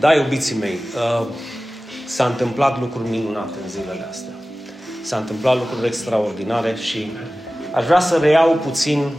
Da, iubiții mei, uh, s-a întâmplat lucruri minunate în zilele astea. S-a întâmplat lucruri extraordinare și aș vrea să reiau puțin,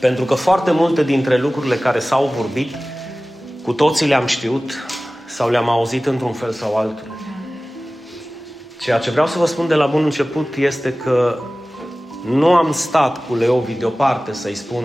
pentru că foarte multe dintre lucrurile care s-au vorbit, cu toții le-am știut sau le-am auzit într-un fel sau altul. Ceea ce vreau să vă spun de la bun început este că nu am stat cu Leovi deoparte să-i spun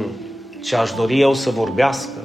ce aș dori eu să vorbească,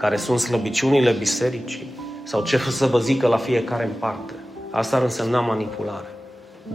care sunt slăbiciunile bisericii, sau ce să vă zică la fiecare în parte. Asta ar însemna manipulare.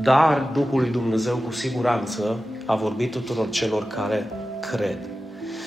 Dar Duhul lui Dumnezeu cu siguranță a vorbit tuturor celor care cred.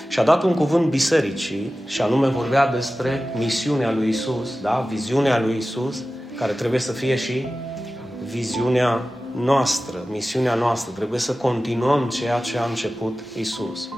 Și a dat un cuvânt bisericii și anume vorbea despre misiunea lui Isus, da? viziunea lui Isus, care trebuie să fie și viziunea noastră, misiunea noastră. Trebuie să continuăm ceea ce a început Isus.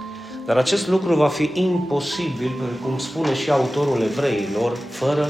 Dar acest lucru va fi imposibil, cum spune și autorul evreilor, fără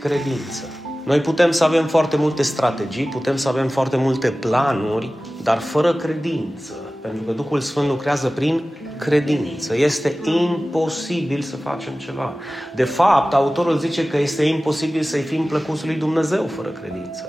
credință. Noi putem să avem foarte multe strategii, putem să avem foarte multe planuri, dar fără credință. Pentru că Duhul Sfânt lucrează prin credință. Este imposibil să facem ceva. De fapt, autorul zice că este imposibil să-i fim plăcuți lui Dumnezeu fără credință.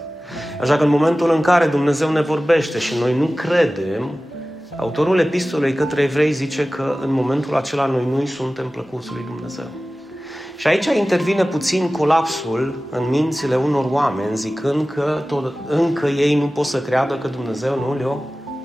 Așa că în momentul în care Dumnezeu ne vorbește și noi nu credem, autorul epistolei către evrei zice că în momentul acela noi nu suntem plăcuți lui Dumnezeu. Și aici intervine puțin colapsul în mințile unor oameni, zicând că tot, încă ei nu pot să creadă că Dumnezeu nu le-a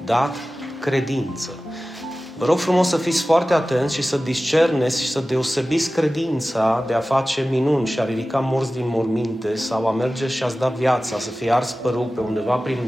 dat credință. Vă rog frumos să fiți foarte atenți și să discerneți și să deosebiți credința de a face minuni și a ridica morți din morminte sau a merge și a-ți da viața, să fie ars părul pe undeva prin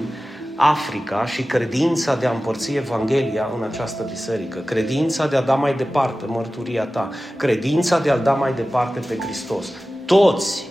Africa și credința de a împărți Evanghelia în această biserică, credința de a da mai departe mărturia ta, credința de a-L da mai departe pe Hristos. Toți,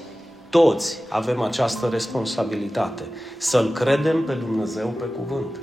toți avem această responsabilitate. Să-L credem pe Dumnezeu pe cuvânt.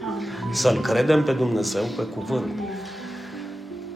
Să-L credem pe Dumnezeu pe cuvânt.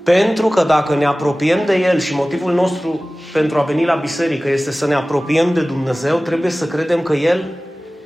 Pentru că dacă ne apropiem de El și motivul nostru pentru a veni la biserică este să ne apropiem de Dumnezeu, trebuie să credem că El,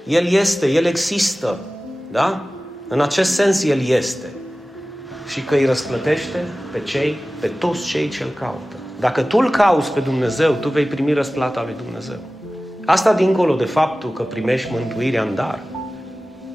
El este, El există. Da? În acest sens El este. Și că îi răsplătește pe cei, pe toți cei ce îl caută. Dacă tu îl cauți pe Dumnezeu, tu vei primi răsplata lui Dumnezeu. Asta dincolo de faptul că primești mântuirea în dar.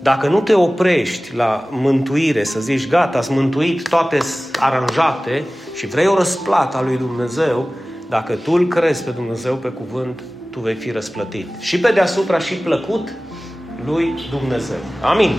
Dacă nu te oprești la mântuire, să zici, gata, ați mântuit, toate aranjate și vrei o răsplată a lui Dumnezeu, dacă tu îl crezi pe Dumnezeu pe cuvânt, tu vei fi răsplătit. Și pe deasupra și plăcut lui Dumnezeu. Amin.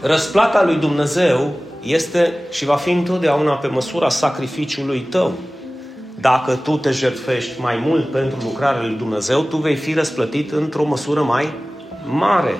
Răsplata lui Dumnezeu este și va fi întotdeauna pe măsura sacrificiului tău. Dacă tu te jertfești mai mult pentru lucrarea lui Dumnezeu, tu vei fi răsplătit într-o măsură mai mare.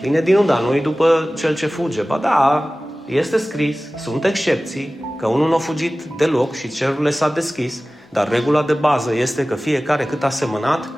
Bine din da, noi după cel ce fuge. Ba da, este scris, sunt excepții, că unul nu a fugit deloc și cerurile s-a deschis, dar regula de bază este că fiecare cât a semănat,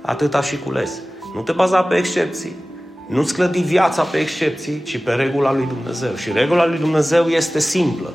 atât a și cules. Nu te baza pe excepții. Nu-ți clădi viața pe excepții, ci pe regula lui Dumnezeu. Și regula lui Dumnezeu este simplă.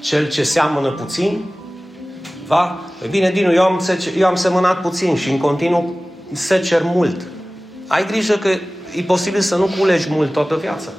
Cel ce seamănă puțin, va... Păi bine, Dinu, eu am, eu am semănat puțin și în continuu secer mult. Ai grijă că e posibil să nu culegi mult toată viața.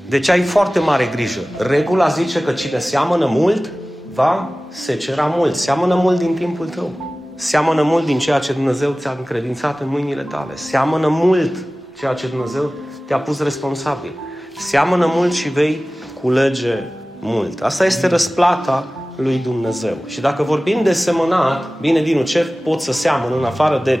Deci ai foarte mare grijă. Regula zice că cine seamănă mult, va secera mult. Seamănă mult din timpul tău. Seamănă mult din ceea ce Dumnezeu ți-a încredințat în mâinile tale. Seamănă mult ceea ce Dumnezeu te-a pus responsabil. Seamănă mult și vei culege mult. Asta este răsplata lui Dumnezeu. Și dacă vorbim de semănat, bine, Dinu, ce pot să seamăn în afară de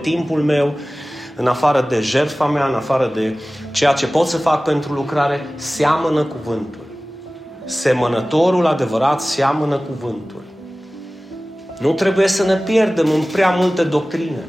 timpul meu, în afară de jertfa mea, în afară de ceea ce pot să fac pentru lucrare, seamănă cuvântul. Semănătorul adevărat seamănă cuvântul. Nu trebuie să ne pierdem în prea multe doctrine.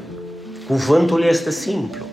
Cuvântul este simplu.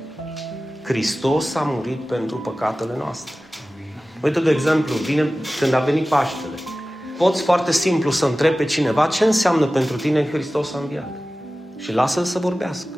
Hristos a murit pentru păcatele noastre. Uite, de exemplu, vine când a venit Paștele. Poți foarte simplu să întrebi pe cineva ce înseamnă pentru tine Hristos a înviat. Și lasă-l să vorbească.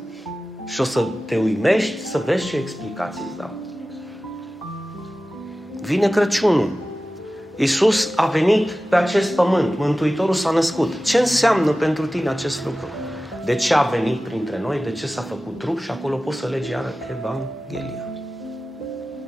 Și o să te uimești să vezi ce explicații îți dau. Vine Crăciunul. Iisus a venit pe acest pământ, Mântuitorul s-a născut. Ce înseamnă pentru tine acest lucru? De ce a venit printre noi? De ce s-a făcut trup? Și acolo poți să legi iară Evanghelia.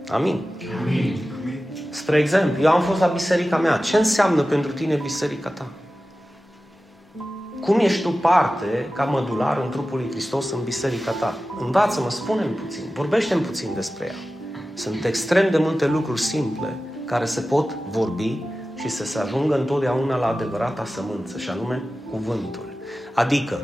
Amin. Amin. Spre exemplu, eu am fost la biserica mea. Ce înseamnă pentru tine biserica ta? Cum ești tu parte, ca mădular, în trupul lui Hristos, în biserica ta? Învață-mă, spune-mi puțin, vorbește-mi puțin despre ea. Sunt extrem de multe lucruri simple care se pot vorbi și să se ajungă întotdeauna la adevărata sămânță, și anume cuvântul. Adică,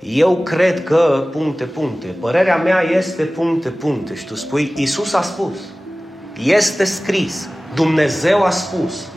eu cred că puncte, puncte, părerea mea este puncte, puncte și tu spui, Isus a spus, este scris, Dumnezeu a spus.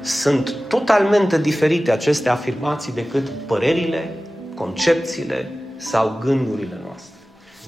Sunt totalmente diferite aceste afirmații decât părerile, concepțiile sau gândurile noastre.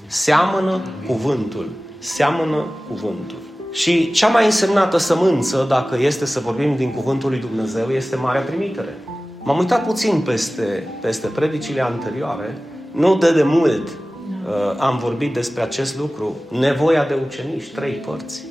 Seamănă cuvântul, seamănă cuvântul. Și cea mai însemnată sămânță, dacă este să vorbim din cuvântul lui Dumnezeu, este Marea Trimitere. M-am uitat puțin peste, peste predicile anterioare. Nu de demult uh, am vorbit despre acest lucru. Nevoia de ucenici, trei părți.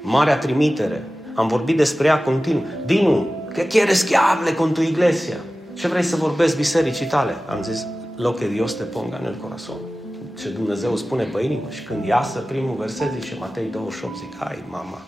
Marea Trimitere. Am vorbit despre ea continuu. Dinu, că quieres que hable con tu iglesia? Ce vrei să vorbesc bisericii tale? Am zis, lo que Dios te ponga en el corazón ce Dumnezeu spune pe inimă și când iasă primul verset zice Matei 28, zic, hai mama,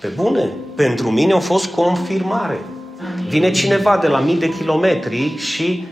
pe bune, pentru mine a fost confirmare. Vine cineva de la mii de kilometri și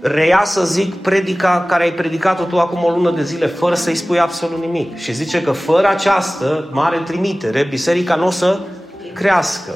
reia să zic predica care ai predicat-o tu acum o lună de zile fără să-i spui absolut nimic. Și zice că fără această mare trimitere, biserica nu o să crească.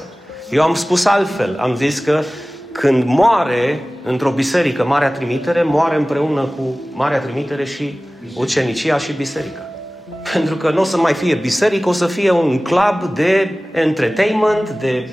Eu am spus altfel, am zis că când moare într-o biserică Marea Trimitere, moare împreună cu Marea Trimitere și ucenicia și biserica. Pentru că nu o să mai fie biserică, o să fie un club de entertainment, de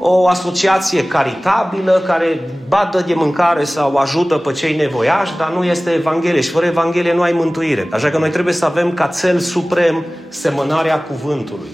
o asociație caritabilă care bată de mâncare sau ajută pe cei nevoiași, dar nu este Evanghelie. Și fără Evanghelie nu ai mântuire. Așa că noi trebuie să avem ca cel suprem semănarea cuvântului.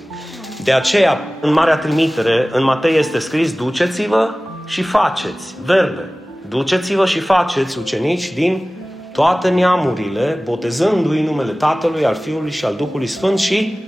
De aceea, în Marea Trimitere, în Matei este scris, duceți-vă și faceți, verbe, duceți-vă și faceți ucenici din toate neamurile, botezându-i numele Tatălui, al Fiului și al Duhului Sfânt și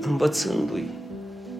învățându-i.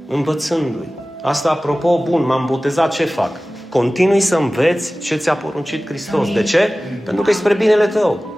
Învățându-i. Asta, apropo, bun, m-am botezat, ce fac? Continui să înveți ce ți-a poruncit Hristos. Amin. De ce? Pentru că e spre binele tău.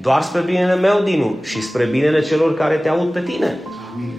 Doar spre binele meu, Dinu, și spre binele celor care te aud pe tine. Amin.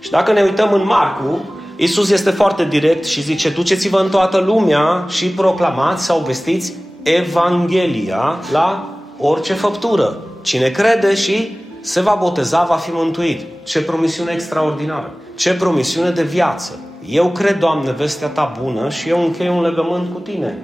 Și dacă ne uităm în Marcu, Isus este foarte direct și zice, duceți-vă în toată lumea și proclamați sau vestiți Evanghelia la orice făptură. Cine crede și se va boteza, va fi mântuit. Ce promisiune extraordinară! Ce promisiune de viață! Eu cred, Doamne, vestea Ta bună și eu închei un legământ cu Tine.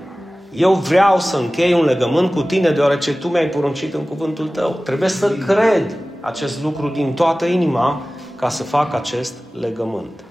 Eu vreau să închei un legământ cu Tine deoarece Tu mi-ai poruncit în cuvântul Tău. Trebuie să cred acest lucru din toată inima ca să fac acest legământ.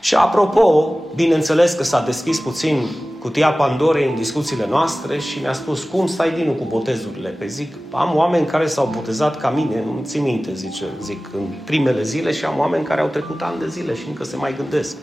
Și apropo, bineînțeles că s-a deschis puțin cutia Pandorei în discuțiile noastre și mi-a spus, cum stai Dinu cu botezurile? Pe zic, am oameni care s-au botezat ca mine, nu țin minte, zice, zic, în primele zile și am oameni care au trecut ani de zile și încă se mai gândesc.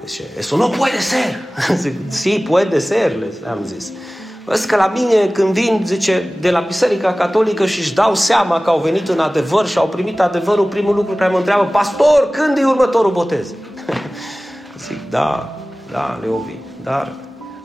Deci, eso no puede ser. zic, si, puede ser, le am zis. Vezi că la mine când vin, zice, de la Biserica Catolică și își dau seama că au venit în adevăr și au primit adevărul, primul lucru care mă întreabă, pastor, când e următorul botez? Zic, da, da, Leovi, dar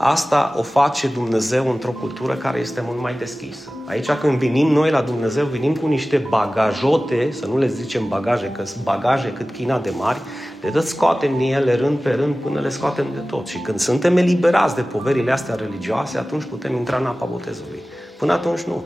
asta o face Dumnezeu într-o cultură care este mult mai deschisă. Aici când venim noi la Dumnezeu, venim cu niște bagajote, să nu le zicem bagaje, că sunt bagaje cât china de mari, de tot scoatem din ele rând pe rând până le scoatem de tot. Și când suntem eliberați de poverile astea religioase, atunci putem intra în apa botezului. Până atunci nu.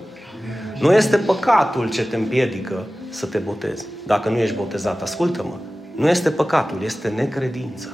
Nu este păcatul ce te împiedică să te botezi. Dacă nu ești botezat, ascultă-mă. Nu este păcatul, este necredința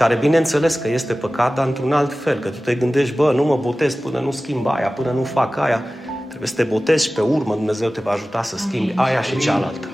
care bineînțeles că este păcat, dar într-un alt fel, că tu te gândești, bă, nu mă botez până nu schimb aia, până nu fac aia, trebuie să te botezi și pe urmă Dumnezeu te va ajuta să schimbi aia și cealaltă.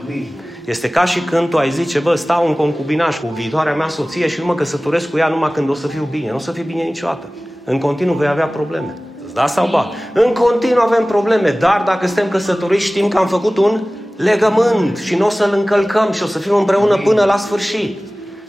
Este ca și când tu ai zice, bă, stau în concubinaș cu viitoarea mea soție și nu mă căsătoresc cu ea numai când o să fiu bine. Nu o să fii bine niciodată. În continuu vei avea probleme. Da sau ba? În continuu avem probleme, dar dacă suntem căsătoriți știm că am făcut un legământ și nu o să-l încălcăm și o să fim împreună până la sfârșit.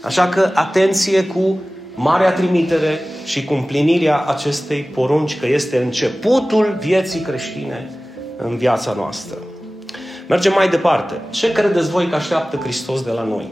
Așa că atenție cu marea trimitere și cu împlinirea acestei porunci, că este începutul vieții creștine în viața noastră. Mergem mai departe. Ce credeți voi că așteaptă Hristos de la noi?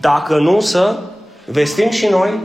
Dacă nu să vestim și noi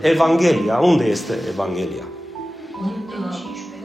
Evanghelia. Unde este Evanghelia?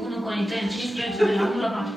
1 Corinteni 15 de la 1 la 4.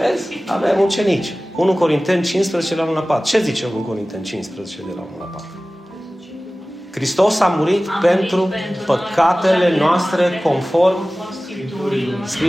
Vezi? Avem ucenici. 1 Corinteni 15 la 1 la 4. Ce zice 1 Corinteni 15 de la 1 la 4? Hristos a murit, a pentru, pentru păcatele noastre conform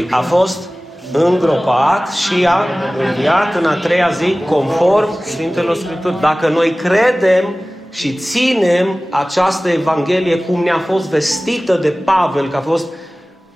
a fost îngropat și a înviat în a treia zi conform Sfintelor Scripturi. Dacă noi credem și ținem această Evanghelie cum ne-a fost vestită de Pavel, că a fost,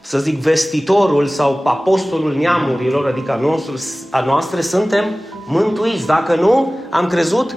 să zic, vestitorul sau apostolul neamurilor, adică a, nostru, a noastre, suntem mântuiți. Dacă nu, am crezut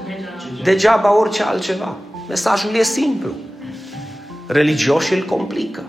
degeaba orice altceva. Mesajul e simplu. Religioșii îl complică.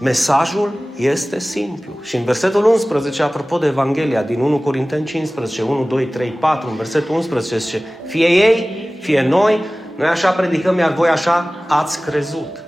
Mesajul este simplu. Și în versetul 11, apropo de Evanghelia din 1 Corinteni 15, 1, 2, 3, 4, în versetul 11 zice, fie ei, fie noi, noi așa predicăm, iar voi așa ați crezut.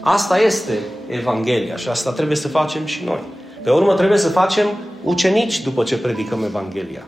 Asta este Evanghelia și asta trebuie să facem și noi. Pe urmă trebuie să facem ucenici după ce predicăm Evanghelia.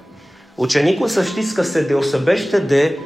Ucenicul să știți că se deosebește de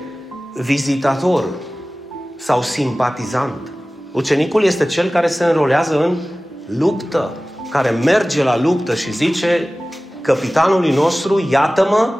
vizitator sau simpatizant. Ucenicul este cel care se înrolează în luptă, care merge la luptă și zice capitanului nostru, iată-mă,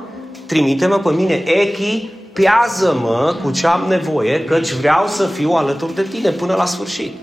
trimite-mă pe mine, echi, pează-mă cu ce am nevoie, căci vreau să fiu alături de tine până la sfârșit.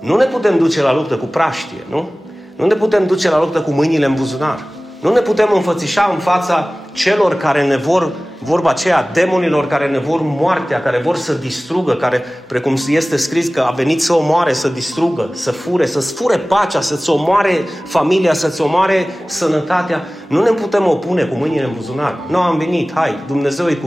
Nu ne putem duce la luptă cu praștie, nu? Nu ne putem duce la luptă cu mâinile în buzunar. Nu ne putem înfățișa în fața celor care ne vor, vorba aceea, demonilor care ne vor moartea, care vor să distrugă, care, precum este scris că a venit să omoare, să distrugă, să fure, să-ți fure pacea, să-ți omoare familia, să-ți omoare sănătatea. Nu ne putem opune cu mâinile în buzunar. Nu am venit, hai, Dumnezeu e cu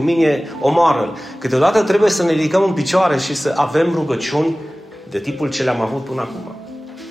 mine, omoară-l. Câteodată trebuie să ne ridicăm în picioare și să avem rugăciuni de tipul ce le-am avut până acum.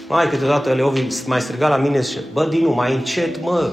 Mai câteodată Leovi mai striga la mine și zice, bă, Dinu, mai încet, mă,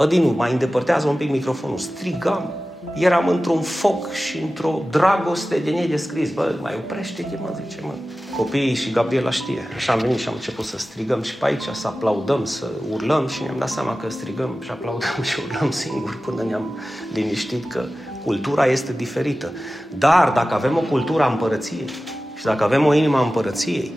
Bă, Dinu, mai îndepărtează un pic microfonul. Strigam. Eram într-un foc și într-o dragoste de nedescris. Bă, mai oprește-te, mă, zice, mă. Copiii și Gabriela știe. Așa am venit și am început să strigăm și pe aici, să aplaudăm, să urlăm și ne-am dat seama că strigăm și aplaudăm și urlăm singuri până ne-am liniștit că cultura este diferită. Dar dacă avem o cultură a împărăției și dacă avem o inimă a împărăției,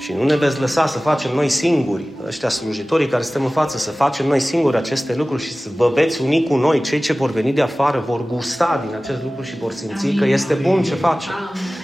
și nu ne veți lăsa să facem noi singuri, ăștia slujitorii care suntem în față, să facem noi singuri aceste lucruri și să vă veți uni cu noi. Cei ce vor veni de afară vor gusta din acest lucru și vor simți Amin. că este bun ce facem.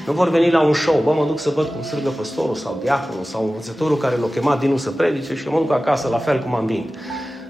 Nu vor veni la un show, bă, mă duc să văd cum sârgă păstorul sau diaconul sau învățătorul care l-a chemat din să predice și mă duc acasă la fel cum am venit.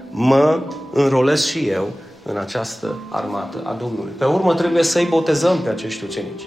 Mă înrolez și eu în această armată a Domnului. Pe urmă trebuie să-i botezăm pe acești ucenici.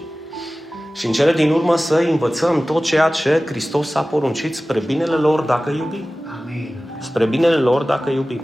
Și în cele din urmă să învățăm tot ceea ce Hristos a poruncit spre binele lor dacă iubim. Amin. Spre binele lor dacă iubim.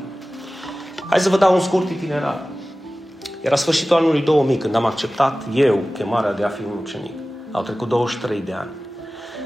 Hai să vă dau un scurt itinerar. Era sfârșitul anului 2000 când am acceptat eu chemarea de a fi un ucenic. Au trecut 23 de ani.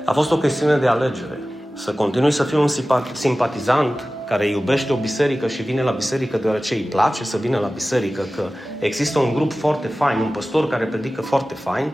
A fost o chestiune de alegere. Să continui să fiu un simpatizant care iubește o biserică și vine la biserică deoarece îi place să vină la biserică, că există un grup foarte fain, un păstor care predică foarte fain,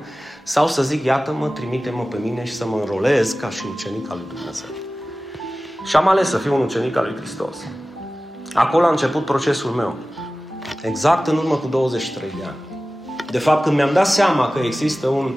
sau să zic, iată-mă, trimite-mă pe mine și să mă înrolez ca și ucenic al lui Dumnezeu. Și am ales să fiu un ucenic al lui Hristos. Acolo a început procesul meu. Exact în urmă cu 23 de ani. De fapt, când mi-am dat seama că există un,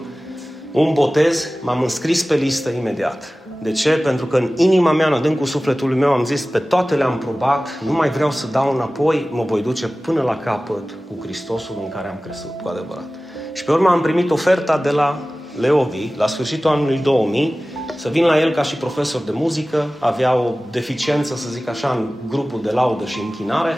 un botez, m-am înscris pe listă imediat. De ce? Pentru că în inima mea, în adâncul sufletului meu, am zis, pe toate le-am probat, nu mai vreau să dau înapoi, mă voi duce până la capăt cu Hristosul în care am crescut, cu adevărat. Și pe urmă am primit oferta de la Leovi, la sfârșitul anului 2000, să vin la el ca și profesor de muzică, avea o deficiență, să zic așa, în grupul de laudă și închinare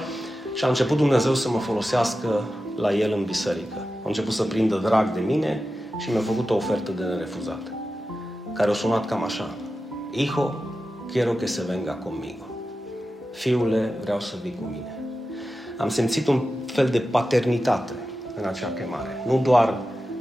și a început Dumnezeu să mă folosească la el în biserică. A început să prindă drag de mine și mi-a făcut o ofertă de nerefuzat, care a sunat cam așa. Hijo, quiero que se venga conmigo. Fiule, vreau să vii cu mine. Am simțit un fel de paternitate în acea chemare. Nu doar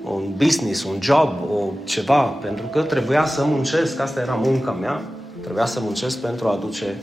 un business, un job, o ceva, pentru că trebuia să muncesc, asta era munca mea, trebuia să muncesc pentru a aduce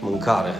mâncare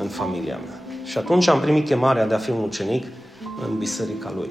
în familia mea. Și atunci am primit chemarea de a fi un ucenic în biserica lui,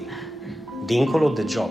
dincolo de job.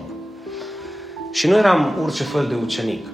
Și nu eram orice fel de ucenic.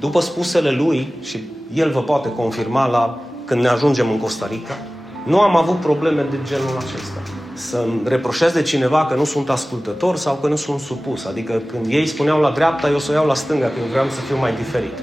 După spusele lui, și el vă poate confirma la când ne ajungem în Costa Rica, nu am avut probleme de genul acesta să-mi reproșez de cineva că nu sunt ascultător sau că nu sunt supus. Adică când ei spuneau la dreapta, eu să o iau la stânga, că eu vreau să fiu mai diferit.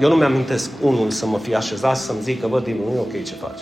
Eu nu mi-amintesc unul să mă fie așezat să-mi zică, bă, Dinu, nu e ok ce faci.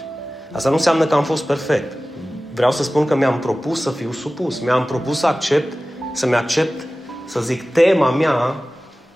Asta nu înseamnă că am fost perfect. Vreau să spun că mi-am propus să fiu supus. Mi-am propus să accept, să-mi accept, să zic, tema mea,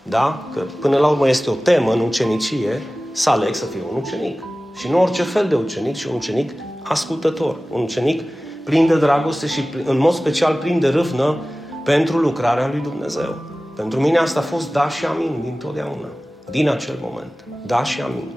da? Că până la urmă este o temă în ucenicie, să aleg să fiu un ucenic. Și nu orice fel de ucenic, ci un ucenic ascultător, un ucenic plin de dragoste și în mod special plin de râvnă pentru lucrarea lui Dumnezeu. Pentru mine asta a fost da și amin din totdeauna, din acel moment. Da și amin.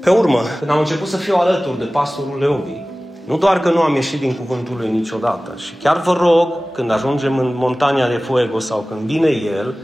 Pe urmă, când am început să fiu alături de pastorul Leovi, nu doar că nu am ieșit din cuvântul lui niciodată, și chiar vă rog, când ajungem în montania de Fuego sau când vine el,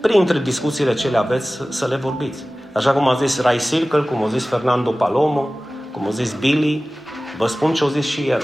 printre discuțiile ce le aveți, să le vorbiți. Așa cum a zis Rai Circle, cum a zis Fernando Palomo, cum a zis Billy, vă spun ce a zis și el.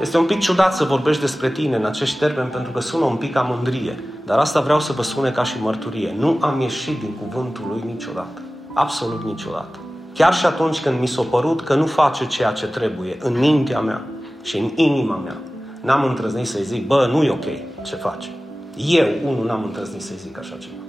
Este un pic ciudat să vorbești despre tine în acești termeni pentru că sună un pic ca mândrie. Dar asta vreau să vă spune ca și mărturie. Nu am ieșit din cuvântul lui niciodată. Absolut niciodată. Chiar și atunci când mi s-a părut că nu face ceea ce trebuie în mintea mea și în inima mea, n-am întrăznit să-i zic, bă, nu e ok ce faci. Eu, unul, n-am întrăznit să-i zic așa ceva.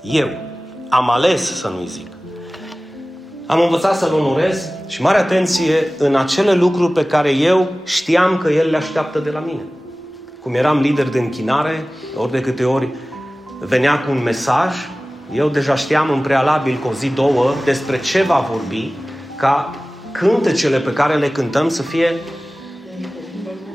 Eu am ales să nu-i zic. Am învățat să-l onorez și mare atenție în acele lucruri pe care eu știam că el le așteaptă de la mine. Cum eram lider de închinare, ori de câte ori venea cu un mesaj, eu deja știam în prealabil cu o zi, două, despre ce va vorbi, ca cântecele pe care le cântăm să fie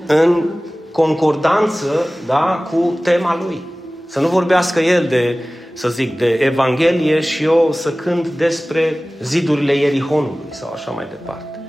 în concordanță da, cu tema lui. Să nu vorbească el de, să zic, de Evanghelie și eu să cânt despre zidurile Ierihonului sau așa mai departe.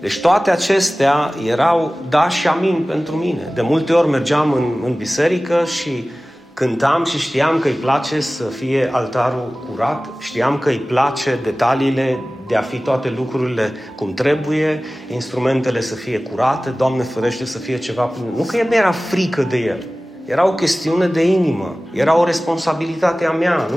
Deci toate acestea erau da și amin pentru mine. De multe ori mergeam în, în biserică și cântam și știam că îi place să fie altarul curat, știam că îi place detaliile de a fi toate lucrurile cum trebuie, instrumentele să fie curate, Doamne ferește să fie ceva... Nu că nu era frică de el, era o chestiune de inimă, era o responsabilitate a mea. Nu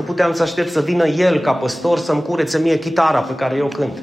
puteam să aștept să vină el ca păstor să-mi curețe mie chitara pe care eu cânt.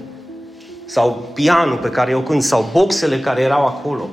Sau pianul pe care eu cânt, sau boxele care erau acolo.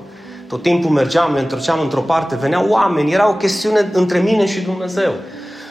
Tot timpul mergeam, ne întorceam într-o parte, veneau oameni, era o chestiune între mine și Dumnezeu.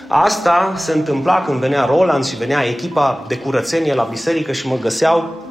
Asta se întâmpla când venea Roland și venea echipa de curățenie la biserică și mă găseau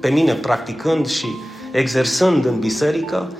pe mine practicând și exersând în biserică.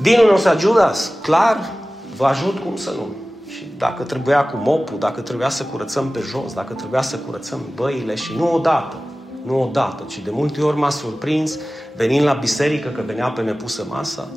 Din Nosa Judas, clar, vă ajut cum să nu. Și dacă trebuia cu mopul, dacă trebuia să curățăm pe jos, dacă trebuia să curățăm băile și nu odată, nu odată, ci de multe ori m-a surprins venind la biserică că venea pe nepusă masa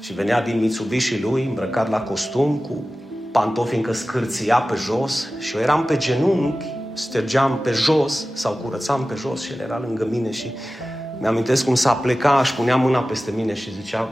și venea din Mitsubishi lui îmbrăcat la costum cu pantofi încă scârția pe jos și eu eram pe genunchi, stergeam pe jos sau curățam pe jos și el era lângă mine și mi-amintesc cum s-a plecat, și punea mâna peste mine și zicea,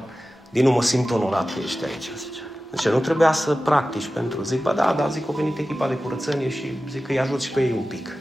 din nou mă simt onorat că ești aici, zicea. Deci nu trebuia să practici pentru. Zic, bă, da, da, zic, a venit echipa de curățenie și zic că îi ajut și pe ei un pic.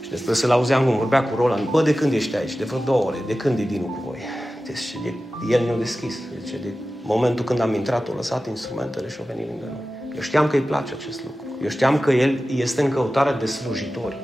Și despre să-l auzeam cum vorbea cu Roland, bă, de când ești aici? De vreo două ore. De când e Dinu cu voi? Deci de, el ne-a deschis. Deci de momentul când am intrat, a lăsat instrumentele și a venit lângă noi. Eu știam că îi place acest lucru. Eu știam că el este în căutare de slujitori.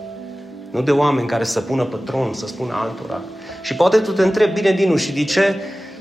Nu de oameni care să pună pe tron, să spună altora. Și poate tu te întrebi, bine, Dinu, și de ce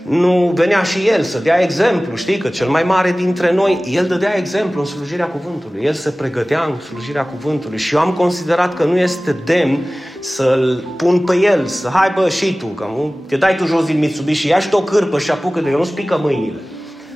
nu venea și el să dea exemplu? Știi că cel mai mare dintre noi, el dădea exemplu în slujirea cuvântului. El se pregătea în slujirea cuvântului. Și eu am considerat că nu este demn să-l pun pe el, să hai bă și tu, că te dai tu jos din Mitsubishi, ia și o cârpă și apucă de eu, nu spică mâinile.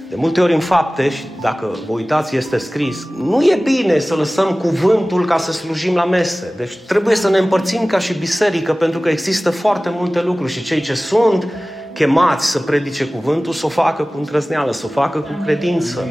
De multe ori în fapte, și dacă vă uitați, este scris, nu e bine să lăsăm cuvântul ca să slujim la mese. Deci trebuie să ne împărțim ca și biserică, pentru că există foarte multe lucruri și cei ce sunt chemați să predice cuvântul, să o facă cu întrăzneală, să o facă cu credință.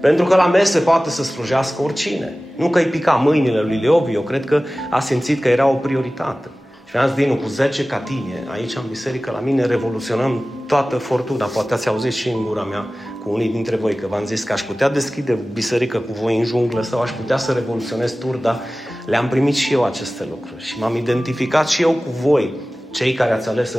Pentru că la mese poate să slujească oricine. Nu că îi pica mâinile lui Leovi, eu cred că a simțit că era o prioritate. Și am zis, Dinu, cu 10 catine, aici în biserică, la mine, revoluționăm toată fortuna. Poate ați auzit și în gura mea cu unii dintre voi, că v-am zis că aș putea deschide biserică cu voi în junglă sau aș putea să revoluționez turda. Le-am primit și eu aceste lucruri și m-am identificat și eu cu voi, cei care ați ales să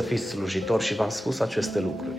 fiți slujitori și v-am spus aceste lucruri.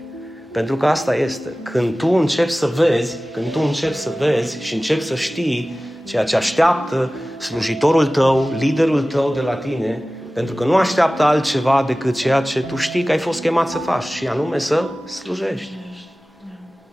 Pentru că asta este. Când tu începi să vezi, când tu începi să vezi și începi să știi ceea ce așteaptă slujitorul tău, liderul tău de la tine, pentru că nu așteaptă altceva decât ceea ce tu știi că ai fost chemat să faci, și anume să slujești.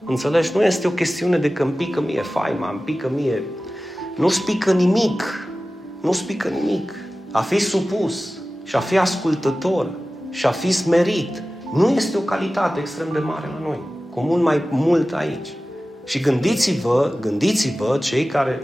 Înțelegi? Nu este o chestiune de că îmi pică mie faima, îmi pică mie... Nu spică nimic. Nu spică nimic. A fi supus și a fi ascultător și a fi smerit nu este o calitate extrem de mare la noi. Cu mult mai mult aici. Și gândiți-vă, gândiți-vă cei care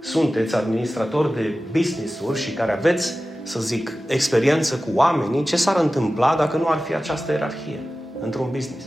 sunteți administratori de business-uri și care aveți, să zic, experiență cu oamenii, ce s-ar întâmpla dacă nu ar fi această ierarhie. într-un business.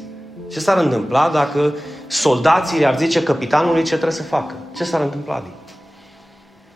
Ce s-ar întâmpla dacă soldații ar zice capitanului ce trebuie să facă? Ce s-ar întâmpla? Adi?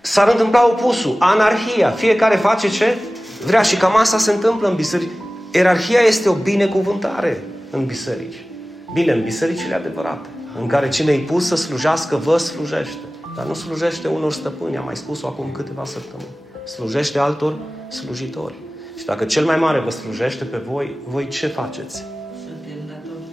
S-ar întâmpla opusul, anarhia. Fiecare face ce vrea și cam asta se întâmplă în biserici. Erarhia este o binecuvântare în biserici. Bine, în bisericile adevărate, în care cine e pus să slujească, vă slujește. Dar nu slujește unor stăpâni, am mai spus-o acum câteva săptămâni. Slujește altor slujitori. Și dacă cel mai mare vă slujește pe voi, voi ce faceți? Suntem datori.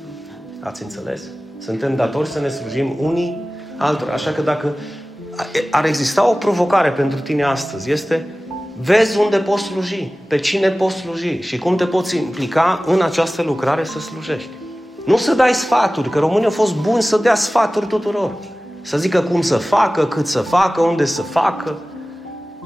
Ați înțeles? Suntem datori să ne slujim unii altora. Așa că dacă ar exista o provocare pentru tine astăzi, este vezi unde poți sluji, pe cine poți sluji și cum te poți implica în această lucrare să slujești. Nu să dai sfaturi, că românii au fost buni să dea sfaturi tuturor. Să zică cum să facă, cât să facă, unde să facă.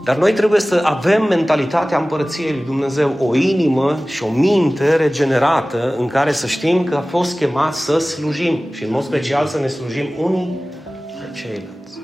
Dar noi trebuie să avem mentalitatea împărăției lui Dumnezeu, o inimă și o minte regenerată în care să știm că a fost chemat să slujim și în mod special să ne slujim unii pe ceilalți.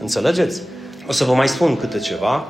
Înțelegeți? O să vă mai spun câte ceva.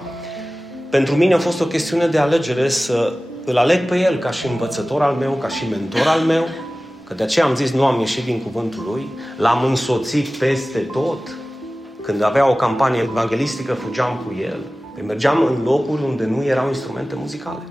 Pentru mine a fost o chestiune de alegere să îl aleg pe el ca și învățător al meu, ca și mentor al meu, că de aceea am zis nu am ieșit din cuvântul lui, l-am însoțit peste tot, când avea o campanie evanghelistică, fugeam cu el. Păi mergeam în locuri unde nu erau instrumente muzicale.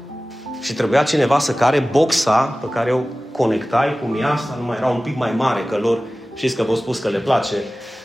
Și trebuia cineva să care boxa pe care o conectai, cum e asta, nu mai era un pic mai mare, că lor, știți că v-au spus că le place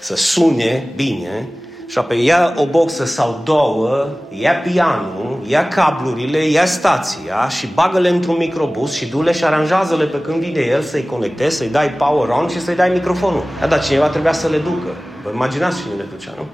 să sune bine, și apoi ia o boxă sau două, ia pianul, ia cablurile, ia stația și bagă-le într-un microbus și du-le și aranjează-le pe când vine el să-i conectezi, să-i dai power on și să-i dai microfonul. Da, dar cineva trebuia să le ducă. Vă imaginați cine le ducea, nu?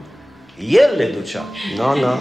El le ducea. No, no.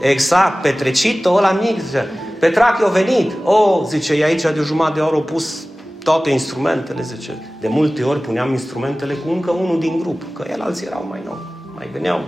Exact, petrecitul ăla mic, zice. Petrache a venit. O, oh, zice, e aici de o jumătate de oră au pus toate instrumentele, zice. De multe ori puneam instrumentele cu încă unul din grup, că el alții erau mai nou. Mai veneau,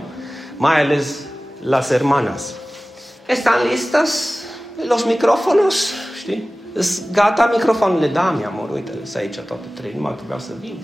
mai ales las hermanas. Están listas los micrófonos? Știi? Gata microfoanele? Da, mi-am uite, sunt aici toate trei, nu mai trebuia să vin.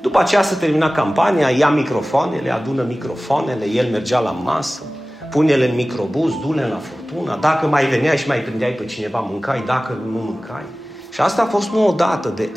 După aceea să termina campania, ia microfoanele, adună microfoanele, el mergea la masă, pune-le în microbus, du-le la furtuna, dacă mai veneai și mai prindeai pe cineva, mâncai, dacă nu mâncai. Și asta a fost nu o dată, de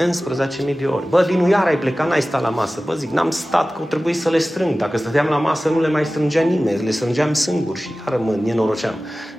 11.000 de ori. Bă, din uiar ai plecat, n-ai stat la masă. Bă, zic, n-am stat, că o trebuie să le strâng. Dacă stăteam la masă, nu le mai strângea nimeni, le strângeam singur și iară mă nenoroceam.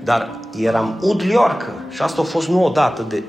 Dar eram udliorcă și asta a fost nu o dată, de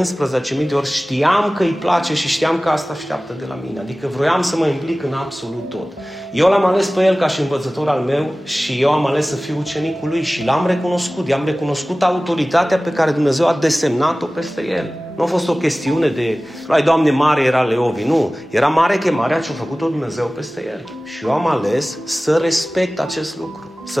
11.000 de ori. Știam că îi place și știam că asta așteaptă de la mine. Adică vroiam să mă implic în absolut tot. Eu l-am ales pe el ca și învățător al meu și eu am ales să fiu ucenicul lui și l-am recunoscut. I-am recunoscut autoritatea pe care Dumnezeu a desemnat-o peste el. Nu a fost o chestiune de, ai Doamne, mare era Leovi. Nu, era mare chemarea ce a făcut-o Dumnezeu peste el. Și eu am ales să respect acest lucru. Să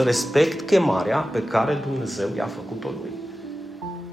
respect chemarea pe care Dumnezeu i-a făcut-o lui.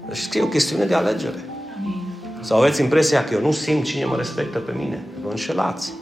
Deci e o chestiune de alegere. Sau aveți impresia că eu nu simt cine mă respectă pe mine. Vă înșelați.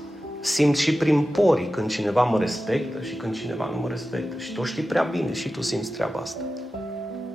Simt și prin porii când cineva mă respectă și când cineva nu mă respectă. Și tu știi prea bine și tu simți treaba asta.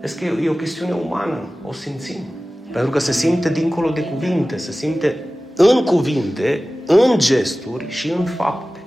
Este că e o chestiune umană, o simțim. Pentru că se simte dincolo de cuvinte, se simte în cuvinte, în gesturi și în fapte.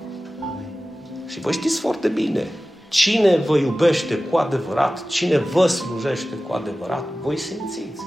Și vă știți foarte bine, cine vă iubește cu adevărat, cine vă slujește cu adevărat, voi simțiți.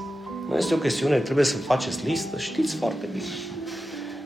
Nu este o chestiune, trebuie să faceți listă, știți foarte bine.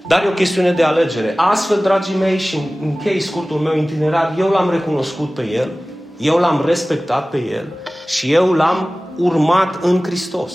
Dar e o chestiune de alegere. Astfel, dragii mei, și închei scurtul meu itinerar, eu l-am recunoscut pe El, eu l-am respectat pe El și eu l-am urmat în Hristos.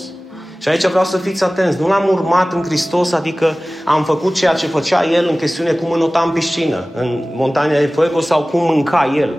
Și aici vreau să fiți atenți. Nu l-am urmat în Hristos, adică am făcut ceea ce făcea El în chestiune cum înota în piscină, în montania de Fuego, sau cum mânca El,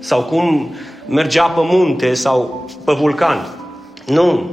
sau cum mergea pe munte sau pe vulcan. Nu.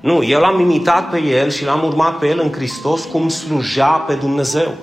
Nu, eu l-am imitat pe El și l-am urmat pe El în Hristos cum slujea pe Dumnezeu.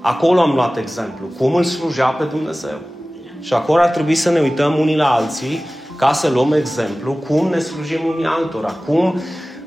Acolo am luat exemplu. Cum îl slujea pe Dumnezeu. Și acolo ar trebui să ne uităm unii la alții ca să luăm exemplu cum ne slujim unii altora, cum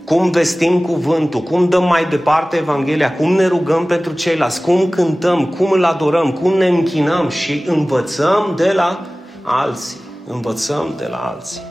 cum vestim cuvântul, cum dăm mai departe Evanghelia, cum ne rugăm pentru ceilalți, cum cântăm, cum îl adorăm, cum ne închinăm și învățăm de la alții. Învățăm de la alții.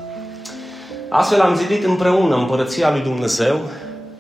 Astfel am zidit împreună împărăția lui Dumnezeu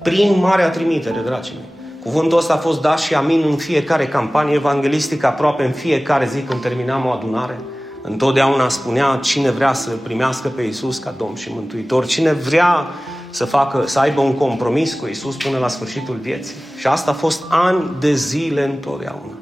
prin marea trimitere, dragii mei. Cuvântul ăsta a fost dat și amin în fiecare campanie evanghelistică, aproape în fiecare zi când terminam o adunare. Întotdeauna spunea cine vrea să primească pe Iisus ca Domn și Mântuitor, cine vrea să, facă, să aibă un compromis cu Isus până la sfârșitul vieții. Și asta a fost ani de zile întotdeauna.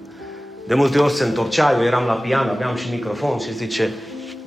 De multe ori se întorcea, eu eram la pian, aveam și microfon și zice,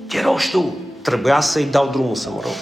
te rogi tu, trebuia să-i dau drumul să mă rog.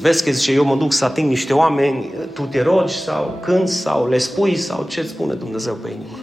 Vezi că zice, eu mă duc să ating niște oameni, tu te rogi sau cânți sau le spui sau ce-ți spune Dumnezeu pe inimă.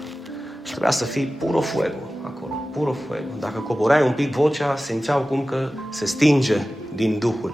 Și trebuia să fii puro fuego acolo, puro fuego. Dacă coborai un pic vocea, simțeau cum că se stinge din Duhul.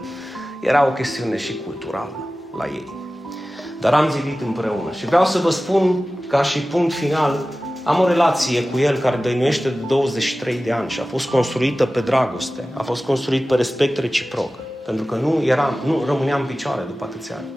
Era o chestiune și culturală la ei. Dar am zidit împreună. Și vreau să vă spun, ca și punct final, am o relație cu el care dăinuiește de 23 de ani și a fost construită pe dragoste, a fost construit pe respect reciproc. Pentru că nu, eram, nu rămâneam în picioare după atâția ani.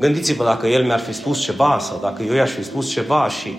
Gândiți-vă dacă el mi-ar fi spus ceva sau dacă eu i-aș fi spus ceva și,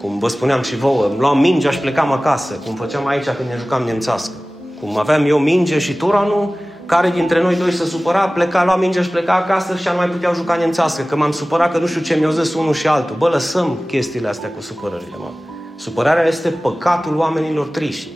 cum vă spuneam și vouă, îmi luam mingea și plecam acasă, cum făceam aici când ne jucam nemțească. Cum aveam eu minge și nu, care dintre noi doi se supăra, pleca, lua mingea și pleca acasă și nu mai puteau juca nemțească, că m-am supărat că nu știu ce mi-au zis unul și altul. Bă, lăsăm chestiile astea cu supărările, mă. Supărarea este păcatul oamenilor triști.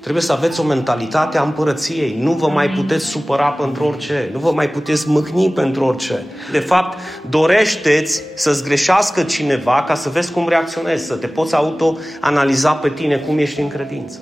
Trebuie să aveți o mentalitate a împărăției. Nu vă mai puteți supăra pentru orice. Nu vă mai puteți mâhni pentru orice. De fapt, dorește-ți să-ți greșească cineva ca să vezi cum reacționezi, să te poți auto-analiza pe tine cum ești în credință.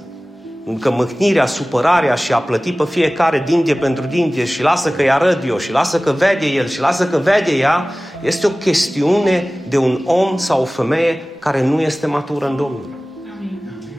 Că mâhnirea, supărarea și a plăti pe fiecare dintie pentru dintie și lasă că i arăt eu și lasă că vede el și lasă că vede ea, este o chestiune de un om sau o femeie care nu este matură în Domnul.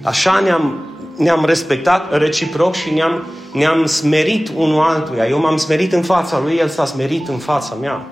Așa ne-am ne-am respectat reciproc și ne-am, ne-am smerit unul altuia. Eu m-am smerit în fața lui, el s-a smerit în fața mea.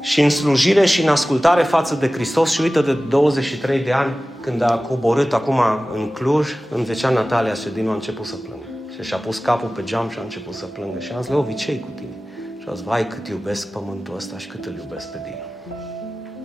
Și în slujire și în ascultare față de Hristos și uită de 23 de ani când a coborât acum în Cluj, în zicea Natalia Sedinu a început să plângă. Și și-a pus capul pe geam și a început să plângă. Și am zis, Leovi, ce cu tine? Și a zis, vai cât iubesc pământul ăsta și cât îl iubesc pe Dinu.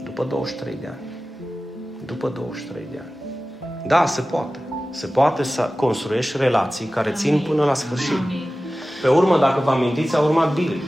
După 23 de ani. După 23 de ani. Da, se poate se poate să construiești relații care țin până la sfârșit. Pe urmă, dacă vă amintiți, a urmat Bill,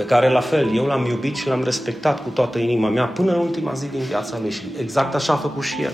pe care la fel eu l-am iubit și l-am respectat cu toată inima mea până în ultima zi din viața lui și exact așa a făcut și el.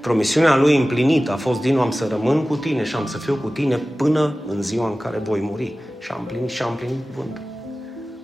Promisiunea lui împlinită a fost din am să rămân cu tine și am să fiu cu tine până în ziua în care voi muri. Și am împlinit și am împlinit cuvântul.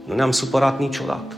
Nu ne-am supărat niciodată.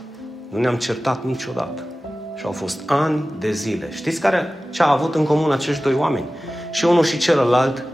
Nu ne-am certat niciodată. Și au fost ani de zile. Știți care ce a avut în comun acești doi oameni? Și unul și celălalt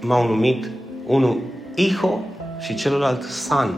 m-au numit, unul Iho și celălalt San.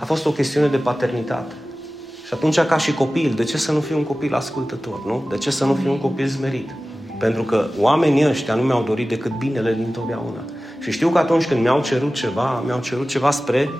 A fost o chestiune de paternitate. Și atunci, ca și copil, de ce să nu fiu un copil ascultător, nu? De ce să nu fiu un copil zmerit? Pentru că oamenii ăștia nu mi-au dorit decât binele din totdeauna. Și știu că atunci când mi-au cerut ceva, mi-au cerut ceva spre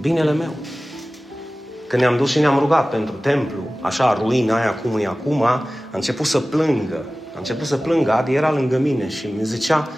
binele meu. Când ne-am dus și ne-am rugat pentru templu, așa, ruina aia cum e acum, a început să plângă a început să plângă, Adi era lângă mine și mi zicea,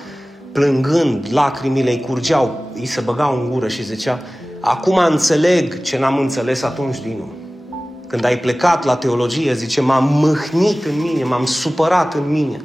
plângând, lacrimile îi curgeau, îi se băgau în gură și zicea, acum înțeleg ce n-am înțeles atunci, Dinu. Când ai plecat la teologie, zice, m-am mâhnit în mine, m-am supărat în mine.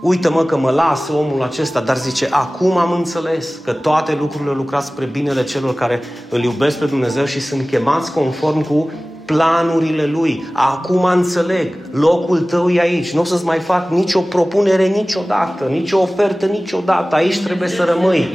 Uită-mă că mă lasă omul acesta, dar zice, acum am înțeles că toate lucrurile lucrați spre binele celor care îl iubesc pe Dumnezeu și sunt chemați conform cu planurile Lui. Acum înțeleg, locul tău e aici. Nu o să-ți mai fac nicio propunere niciodată, nicio ofertă niciodată. Aici trebuie să rămâi.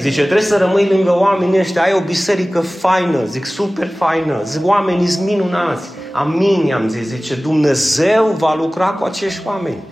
Zice, trebuie să rămâi lângă oamenii ăștia. Ai o biserică faină, zic, super faină. Zic, oamenii sunt minunați. Amin, am zis, zice, Dumnezeu va lucra cu acești oameni.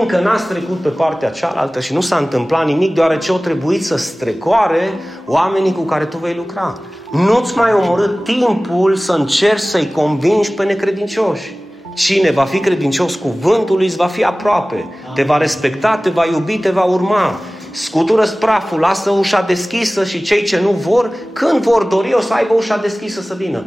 Încă n-ați trecut pe partea cealaltă și nu s-a întâmplat nimic, deoarece o trebuit să strecoare oamenii cu care tu vei lucra. Nu-ți mai omorât timpul să încerci să-i convingi pe necredincioși. Cine va fi credincios cuvântului îți va fi aproape. Te va respecta, te va iubi, te va urma. Scutură praful, lasă ușa deschisă și cei ce nu vor, când vor dori, o să aibă ușa deschisă să vină.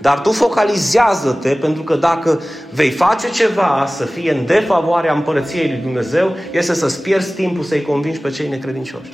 Dar tu focalizează-te, pentru că dacă vei face ceva să fie în defavoarea împărăției lui Dumnezeu, este să-ți pierzi timpul să-i convingi pe cei necredincioși.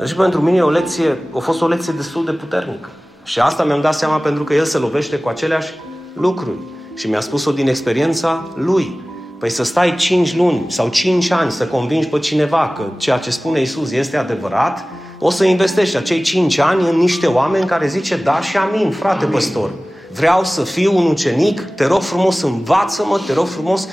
Deci pentru mine o lecție, a fost o lecție destul de puternică. Și asta mi-am dat seama pentru că el se lovește cu aceleași lucruri. Și mi-a spus-o din experiența lui. Păi să stai 5 luni sau 5 ani să convingi pe cineva că ceea ce spune Isus este adevărat, o să investești acei 5 ani în niște oameni care zice da și amin, frate amin. păstor. Vreau să fiu un ucenic, te rog frumos, învață-mă, te rog frumos.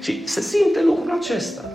Și se simte lucrul acesta.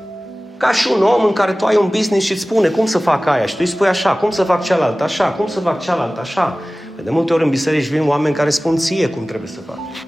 Ca și un om în care tu ai un business și îți spune cum să fac aia și tu îi spui așa, cum să fac cealaltă așa, cum să fac cealaltă așa. De multe ori în biserici vin oameni care spun ție cum trebuie să faci.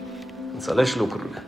Înțelegi lucrurile.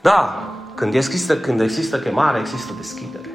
Da, când există, când există chemare, există deschidere.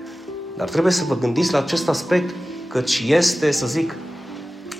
Dar trebuie să vă gândiți la acest aspect, căci este, să zic,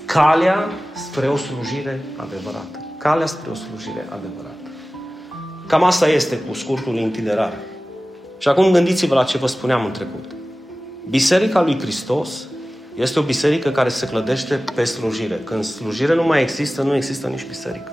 calea spre o slujire adevărată. Calea spre o slujire adevărată. Cam asta este cu scurtul itinerar. Și acum gândiți-vă la ce vă spuneam în trecut. Biserica lui Hristos este o biserică care se clădește pe slujire. Când slujire nu mai există, nu există nici biserică.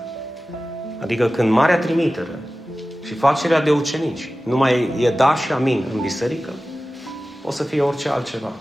Adică când Marea Trimitere și facerea de ucenici nu mai e da și amin în biserică, o să fie orice altceva.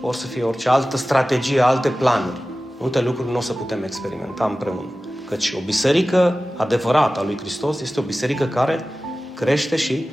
O să fie orice altă strategie, alte planuri. Multe lucruri nu o să putem experimenta împreună. Căci o biserică adevărată a lui Hristos este o biserică care crește și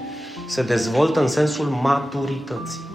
se dezvoltă în sensul maturității.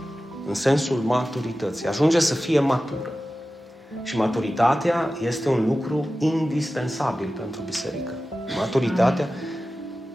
În sensul maturității. Ajunge să fie matură. Și maturitatea este un lucru indispensabil pentru biserică. Maturitatea.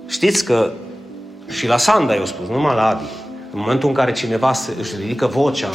Știți că și la Sanda eu spus, numai la Adi. În momentul în care cineva se, își ridică vocea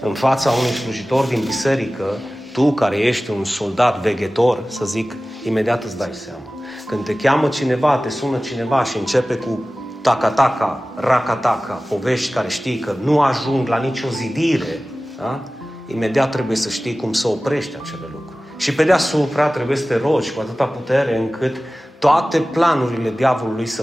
în fața unui slujitor din biserică, tu care ești un soldat veghetor, să zic, imediat îți dai seama. Când te cheamă cineva, te sună cineva și începe cu taca-taca, raca-taca, povești care știi că nu ajung la nicio zidire, da? imediat trebuie să știi cum să oprești acele lucruri. Și pe deasupra trebuie să te rogi cu atâta putere încât toate planurile diavolului să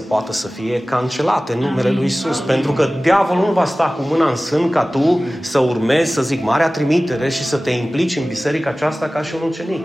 poată să fie cancelate în numele lui Isus. Pentru că diavolul nu va sta cu mâna în sân ca tu să urmezi, să zic, marea trimitere și să te implici în biserica aceasta ca și un ucenic.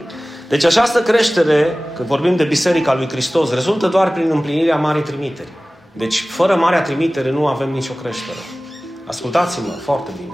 Deci această creștere, când vorbim de Biserica lui Hristos, rezultă doar prin împlinirea Marii Trimiteri. Deci, fără Marea Trimitere nu avem nicio creștere. Ascultați-mă foarte bine.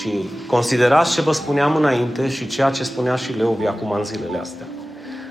Și considerați ce vă spuneam înainte și ceea ce spunea și Leovi acum în zilele astea.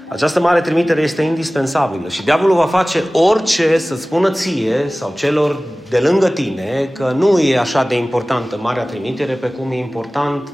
Această mare trimitere este indispensabilă și diavolul va face orice să spună ție sau celor de lângă tine că nu e așa de importantă marea trimitere pe cum e important,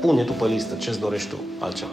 pune tu pe listă ce-ți dorești tu altceva.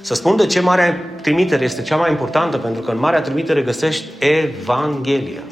Să spun de ce Marea Trimitere este cea mai importantă, pentru că în Marea Trimitere găsești Evanghelia.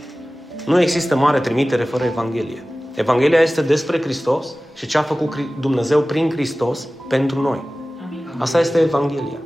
Nu există Mare Trimitere fără Evanghelie. Evanghelia este despre Hristos și ce a făcut Dumnezeu prin Hristos pentru noi. Asta este Evanghelia.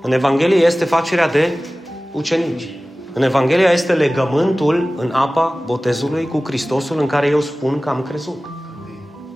În Evanghelie este facerea de ucenici. În Evanghelia este legământul în apa botezului cu Hristosul în care eu spun că am crezut.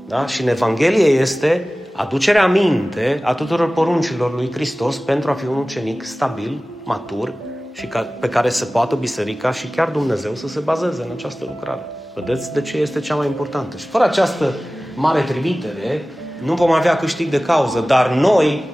Da? Și în Evanghelie este aducerea minte a tuturor poruncilor lui Hristos pentru a fi un ucenic stabil, matur și ca, pe care să poată biserica și chiar Dumnezeu să se bazeze în această lucrare. Vedeți de ce este cea mai importantă. Și fără această mare trimitere, nu vom avea câștig de cauză, dar noi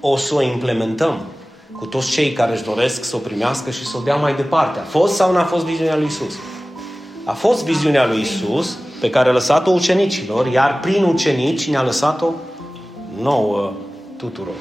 o să o implementăm cu toți cei care își doresc să o primească și să o dea mai departe. A fost sau nu a fost viziunea lui Isus? A fost viziunea lui Isus pe care a lăsat-o ucenicilor, iar prin ucenici ne-a lăsat-o nouă tuturor.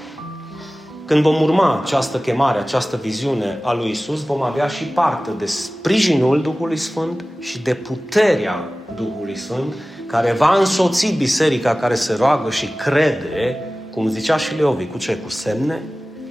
Când vom urma această chemare, această viziune a lui Isus, vom avea și parte de sprijinul Duhului Sfânt și de puterea Duhului Sfânt, care va însoți biserica care se roagă și crede, cum zicea și Leovi, cu ce? Cu semne,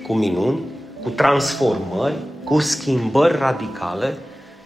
cu minuni, cu transformări, cu schimbări radicale,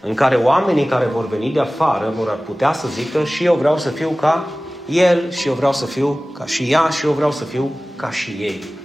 în care oamenii care vor veni de afară vor putea să zică și eu vreau să fiu ca el și eu vreau să fiu ca și ea și eu vreau să fiu ca și ei.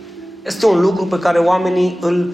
Este un lucru pe care oamenii îl,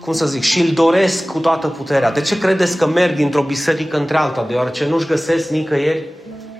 cum să zic, și îl doresc cu toată puterea. De ce credeți că merg dintr-o biserică între alta? Deoarece nu-și găsesc nicăieri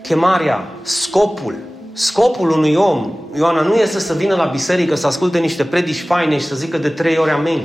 chemarea, scopul. Scopul unui om, Ioana, nu este să vină la biserică, să asculte niște predici faine și să zică de trei ori amen.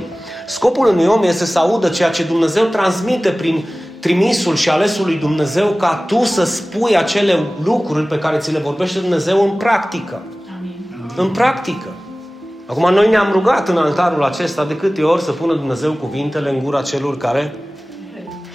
Scopul unui om este să audă ceea ce Dumnezeu transmite prin trimisul și alesul lui Dumnezeu ca tu să spui acele lucruri pe care ți le vorbește Dumnezeu în practică. Amin. În practică. Acum, noi ne-am rugat în altarul acesta de câte ori să pună Dumnezeu cuvintele în gura celor care,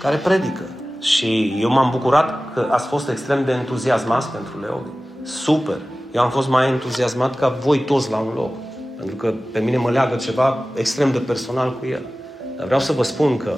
care predică. Și eu m-am bucurat că ați fost extrem de entuziasmați pentru Leovi. Super! Eu am fost mai entuziasmat ca voi toți la un loc. Pentru că pe mine mă leagă ceva extrem de personal cu el. Dar vreau să vă spun că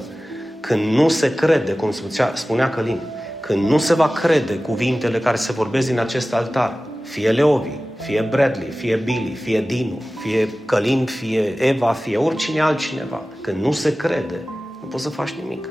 când nu se crede, cum spunea Călin, când nu se va crede cuvintele care se vorbesc din acest altar, fie Leovi, fie Bradley, fie Billy, fie Dinu, fie Călin, fie Eva, fie oricine altcineva, când nu se crede, nu poți să faci nimic.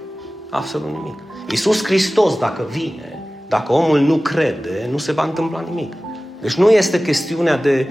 Absolut nimic. Iisus Hristos, dacă vine, dacă omul nu crede, nu se va întâmpla nimic. Deci nu este chestiunea de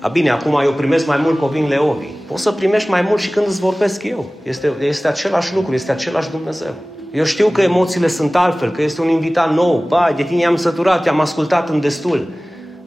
A bine, acum eu primesc mai mult copii Leovi. Poți să primești mai mult și când îți vorbesc eu. Este, este același lucru, este același Dumnezeu. Eu știu că emoțiile sunt altfel, că este un invitat nou. Ba, de tine am săturat, am ascultat în destul.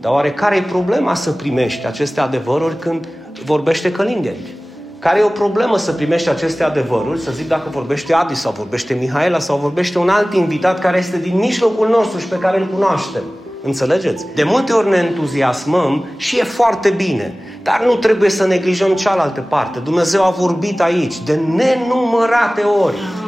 Dar oare care e problema să primești aceste adevăruri când vorbește Călingeri? Care e o problemă să primești aceste adevăruri, să zic dacă vorbește Adi sau vorbește Mihaela sau vorbește un alt invitat care este din mijlocul nostru și pe care îl cunoaștem. Înțelegeți? De multe ori ne entuziasmăm și e foarte bine, dar nu trebuie să neglijăm cealaltă parte. Dumnezeu a vorbit aici de nenumărate ori,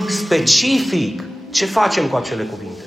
specific, ce facem cu acele cuvinte.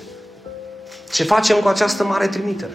Ce facem cu această mare trimitere.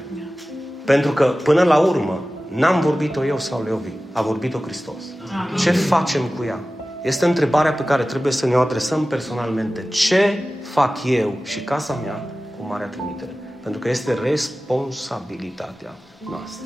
Pentru că, până la urmă, N-am vorbit-o eu sau Leovi, a vorbit-o Hristos. Amin. Ce facem cu ea? Este întrebarea pe care trebuie să ne o adresăm personalmente. Ce fac eu și casa mea cu Marea Trimitere? Pentru că este responsabilitatea noastră.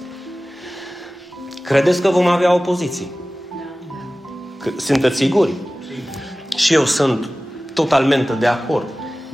Credeți că vom avea opoziții? Da. Sunteți siguri? Și eu sunt totalmente de acord.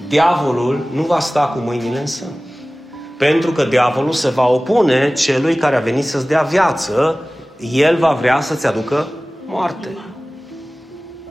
Diavolul nu va sta cu mâinile în sân. Pentru că diavolul se va opune celui care a venit să-ți dea viață, el va vrea să-ți aducă moarte.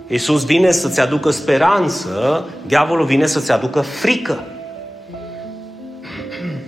Iisus vine să-ți aducă speranță, diavolul vine să-ți aducă frică.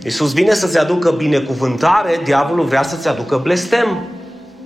Iisus vine să-ți aducă binecuvântare, diavolul vrea să-ți aducă blestem.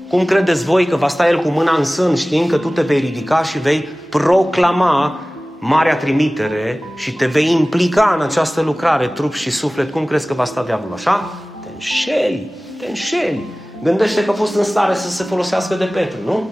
Cum credeți voi că va sta el cu mâna în sân știind că tu te vei ridica și vei proclama marea trimitere și te vei implica în această lucrare, trup și suflet, cum crezi că va sta diavolul? Așa? Te înșeli, te înșeli. Gândește că a fost în stare să se folosească de Petru, nu?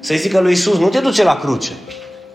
Să-i zică lui Isus, nu te duce la cruce.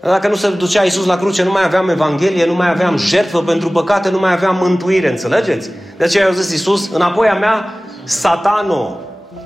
Dacă nu se ducea Isus la cruce, nu mai aveam Evanghelie, nu mai aveam jertfă pentru păcate, nu mai aveam mântuire, înțelegeți? De aceea au zis Isus, înapoi a mea, satano,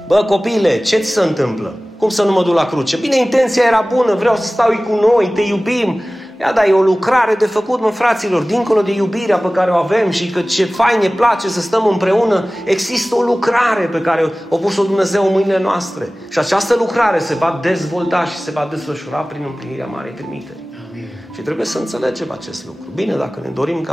bă copile, ce ți se întâmplă? Cum să nu mă duc la cruce? Bine, intenția era bună, vreau să stau cu noi, te iubim, Ia, dar e o lucrare de făcut, mă, fraților, dincolo de iubirea pe care o avem și că ce fain ne place să stăm împreună, există o lucrare pe care o pus-o Dumnezeu în mâinile noastre. Și această lucrare se va dezvolta și se va desfășura prin împlinirea Marei Trimiteri. Amin. Și trebuie să înțelegem acest lucru. Bine, dacă ne dorim ca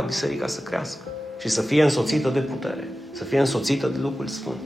biserica să crească și să fie însoțită de putere, să fie însoțită de lucrul Sfânt.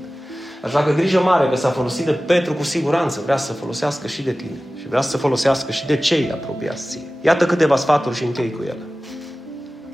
Așa că grijă mare că s-a folosit de Petru cu siguranță, vrea să folosească și de tine. Și vrea să folosească și de cei apropiați ție. Iată câteva sfaturi și închei cu ele.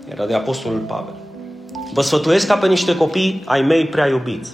Era de Apostolul Pavel. Vă sfătuiesc ca pe niște copii ai mei prea iubiți.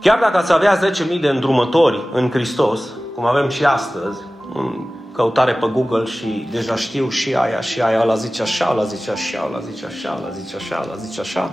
Chiar dacă ați avea 10.000 de îndrumători în Hristos, cum avem și astăzi, în căutare pe Google și deja știu și aia, și aia, ăla zice așa, ăla zice așa, ăla zice așa, ăla zice așa, ăla zice așa,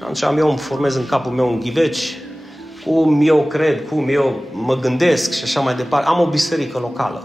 atunci am eu îmi formez în capul meu un ghiveci cum eu cred, cum eu mă gândesc și așa mai departe. Am o biserică locală,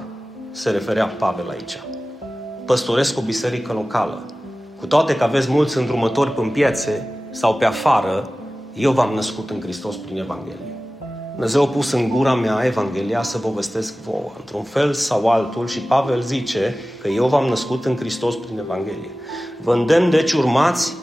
se referea Pavel aici. Păstoresc o biserică locală. Cu toate că aveți mulți îndrumători pe piețe sau pe afară, eu v-am născut în Hristos prin Evanghelie. Dumnezeu a pus în gura mea Evanghelia să vă vestesc vouă, într-un fel sau altul, și Pavel zice că eu v-am născut în Hristos prin Evanghelie. Vă îndemn, deci, urmați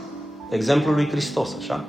exemplul lui Hristos, așa?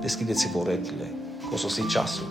Deschideți-vă urechile, că o sosi ceasul.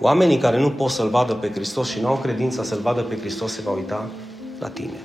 Oamenii care nu pot să-L vadă pe Hristos și nu au credința să-L vadă pe Hristos se va uita la tine.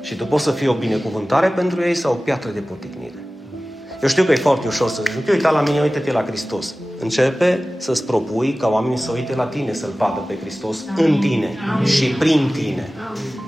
Și tu poți să fii o binecuvântare pentru ei sau o piatră de poticnire. Eu știu că e foarte ușor să zici, uite la mine, uite-te la Hristos. Începe să-ți propui ca oamenii să uite la tine, să-L vadă pe Hristos Amin. în tine Amin. și prin tine. Amin.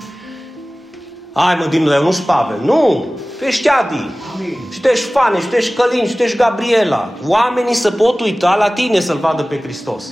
Hai mă, din nu Pavel. Nu! Tu ești Adi. Amin. Și tu ești Fane, și tu ești Călin, și tu ești Gabriela. Oamenii să pot uita la tine să-L vadă pe Hristos.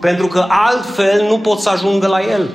Pentru că altfel nu pot să ajungă la El.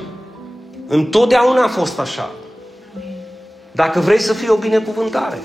Întotdeauna a fost așa. Dacă vrei să fii o binecuvântare.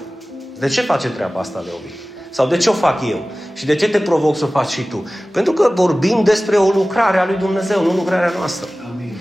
De ce face treaba asta, Leovi? Sau de ce o fac eu? Și de ce te provoc să o faci și tu? Pentru că vorbim despre o lucrare a lui Dumnezeu, nu lucrarea noastră. Amin.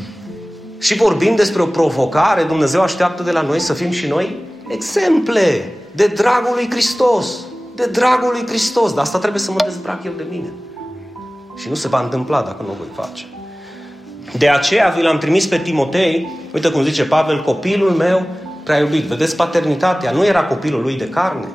Și vorbim despre o provocare, Dumnezeu așteaptă de la noi să fim și noi exemple de dragul lui Hristos. De dragul lui Hristos. Dar asta trebuie să mă dezbrac eu de mine. Și nu se va întâmpla dacă nu o voi face. De aceea vi l-am trimis pe Timotei, uite cum zice Pavel, copilul meu prea iubit. Vedeți paternitatea, nu era copilul lui de carne.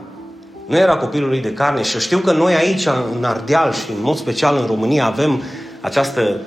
Nu era copilul lui de carne și eu știu că noi aici, în Ardeal și în mod special în România, avem această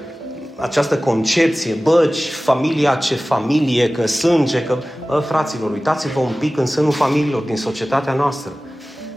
această concepție, bă, familia ce familie, că sânge, că... Bă, fraților, uitați-vă un pic în sânul familiilor din societatea noastră.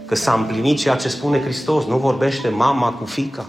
că s-a împlinit ceea ce spune Hristos. Nu vorbește mama cu fica,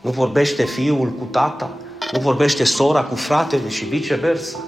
nu vorbește fiul cu tata, nu vorbește sora cu fratele și viceversa.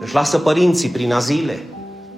Își lasă părinții prin azile,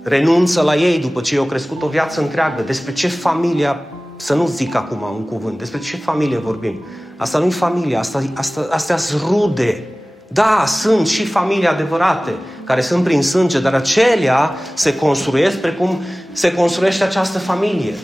renunță la ei după ce i-au crescut o viață întreagă. Despre ce familia, să nu zic acum un cuvânt, despre ce familie vorbim? Asta nu e familie, asta, asta, astea sunt rude. Da, sunt și familii adevărate, care sunt prin sânge, dar acelea se construiesc precum se construiește această familie.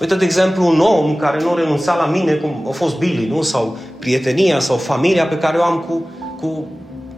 Uite, de exemplu, un om care nu renunța la mine, cum a fost Billy, nu? Sau prietenia sau familia pe care o am cu, cu,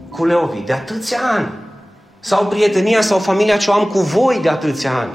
cu Leovi, de atâția ani. Sau prietenia sau familia ce o am cu voi de atâția ani.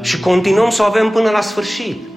Și continuăm să o avem până la sfârșit.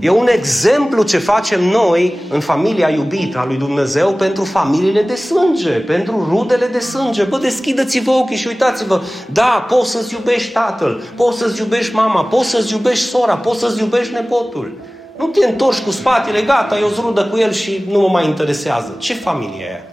E un exemplu ce facem noi în familia iubită a lui Dumnezeu pentru familiile de sânge, pentru rudele de sânge. Bă, deschideți-vă ochii și uitați-vă. Da, poți să-ți iubești tatăl, poți să-ți iubești mama, poți să-ți iubești sora, poți să-ți iubești nepotul. Nu te întorci cu spatele, gata, eu rudă cu el și nu mă mai interesează. Ce familie e aia?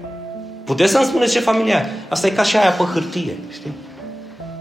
Puteți să-mi spuneți ce familie e aia? Asta e ca și aia pe hârtie, știi?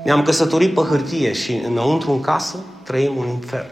Ne-am căsătorit pe hârtie și înăuntru în casă trăim un infern.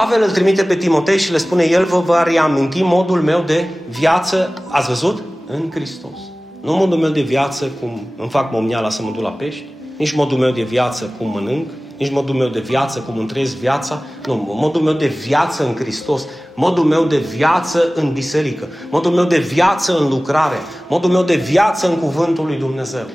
Pavel îl trimite pe Timotei și le spune, el vă va reaminti modul meu de viață, ați văzut? În Hristos. Nu modul meu de viață cum îmi fac momneala să mă duc la pești, nici modul meu de viață cum mănânc, nici modul meu de viață cum îmi trăiesc viața, nu, modul meu de viață în Hristos, modul meu de viață în biserică, modul meu de viață în lucrare, modul meu de viață în cuvântul lui Dumnezeu.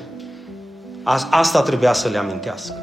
Asta trebuia să le amintească.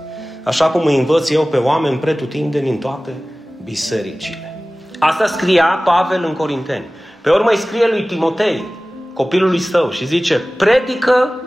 Așa cum îi învăț eu pe oameni pretutindeni în toate bisericile. Asta scria Pavel în Corinteni. Pe urmă îi scrie lui Timotei, copilului său, și zice, predică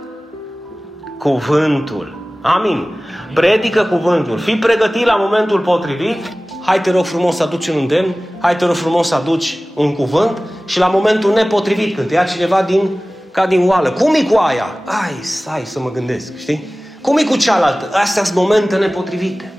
cuvântul. Amin. Predică cuvântul. Fii pregătit la momentul potrivit. Hai te rog frumos să aduci un îndemn. Hai te rog frumos să aduci un cuvânt. Și la momentul nepotrivit, când te ia cineva din, ca din oală. Cum e cu aia? Ai, stai să mă gândesc, știi? Cum e cu cealaltă? Astea sunt momente nepotrivite.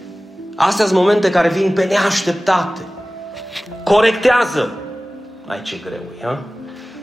Astea sunt momente care vin pe neașteptate. Corectează. Ai ce greu e, ha?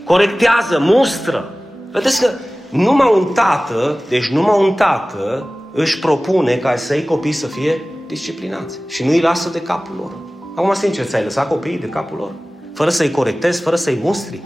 Corectează, mustră. Vedeți că numai un tată, deci numai un tată își propune ca să-i copii să fie disciplinați. Și nu îi lasă de capul lor. Acum, sincer, ți-ai lăsat copiii de capul lor? Fără să-i corectezi, fără să-i mustri.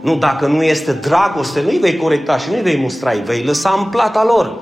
Nu, dacă nu este dragoste, nu-i vei corecta și nu-i vei mustra, îi vei lăsa în plata lor.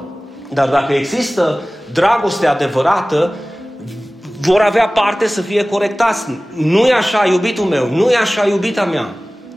Dar dacă există dragoste adevărată, vor avea parte să fie corectați. Nu e așa, iubitul meu, nu e așa, iubita mea.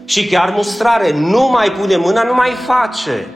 Și chiar mustrare, nu mai pune mâna, nu mai face.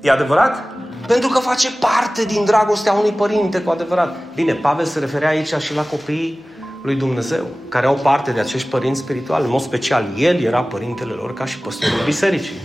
E adevărat? Pentru că face parte din dragostea unui părinte cu adevărat. Bine, Pavel se referea aici și la copiii lui Dumnezeu, care au parte de acești părinți spirituali. În mod special, el era părintele lor ca și păstorul bisericii.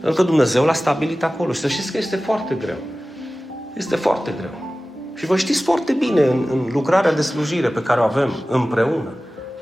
Pentru că Dumnezeu l-a stabilit acolo. Și să știți că este foarte greu. Este foarte greu. Și vă știți foarte bine în, în lucrarea de slujire pe care o avem împreună,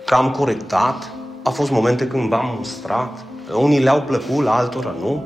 că am corectat, a fost momente când v-am mustrat, unii le-au plăcut, la altora nu.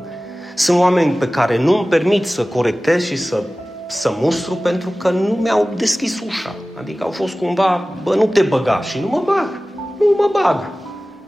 Sunt oameni pe care nu îmi permit să corectez și să, să mustru pentru că nu mi-au deschis ușa. Adică au fost cumva, bă, nu te băga și nu mă bag. Nu mă bag.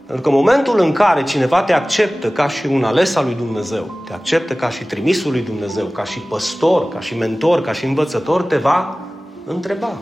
Pentru că în momentul în care cineva te acceptă ca și un ales al lui Dumnezeu, te acceptă ca și trimisul lui Dumnezeu, ca și păstor, ca și mentor, ca și învățător, te va întreba.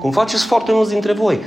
Cum faceți foarte mulți dintre voi.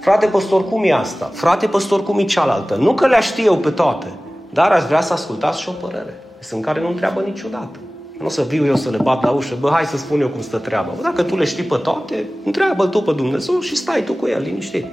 Frate păstor, cum e asta? Frate păstor, cum e cealaltă? Nu că le știu eu pe toate, dar aș vrea să ascultați și o părere. Sunt care nu întreabă niciodată. Nu o să viu eu să le bat la ușă, bă, hai să spun eu cum stă treaba. Bă, dacă tu le știi pe toate, întreabă tu pe Dumnezeu și stai tu cu el, liniștit.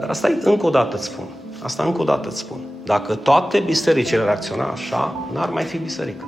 Dar asta e încă o dată îți spun. Asta încă o dată îți spun. Dacă toate bisericile reacționa așa, n-ar mai fi biserică.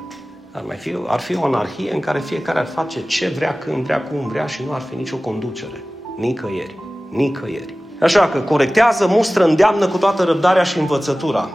Ar, mai fi, ar fi o anarhie în care fiecare ar face ce vrea, când vrea, cum vrea și nu ar fi nicio conducere. Nicăieri. Nicăieri. Așa că corectează, mustră, îndeamnă cu toată răbdarea și învățătura.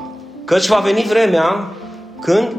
Căci va veni vremea când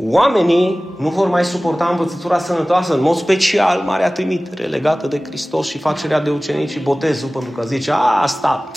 oamenii nu vor mai suporta învățătura sănătoasă, în mod special Marea Trimitere legată de Hristos și facerea de ucenici și botezul, pentru că zice, a, asta,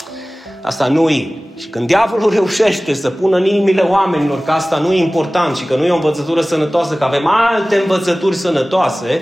Asta nu e. Și când diavolul reușește să pună în inimile oamenilor că asta nu e important și că nu e o învățătură sănătoasă, că avem alte învățături sănătoase,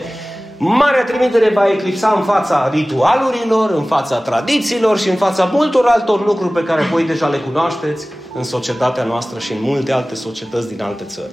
Marea trimitere va eclipsa în fața ritualurilor, în fața tradițiilor și în fața multor altor lucruri pe care voi deja le cunoașteți în societatea noastră și în multe alte societăți din alte țări.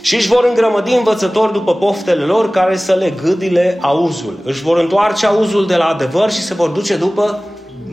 Și își vor îngrămădi învățători după poftele lor care să le gâdile auzul. Își vor întoarce auzul de la adevăr și se vor duce după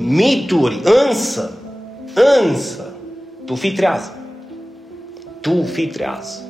mituri, însă, însă, tu fii treaz. Tu fii treaz.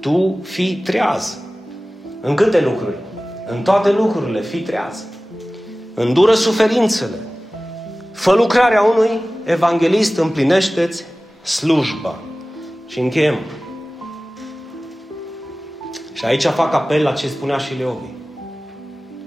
Tu fii treaz. În câte lucruri? În toate lucrurile, fii treaz. Îndură suferințele. Fă lucrarea unui evanghelist, împlinește-ți slujba. Și încheiem. Și aici fac apel la ce spunea și Leovi.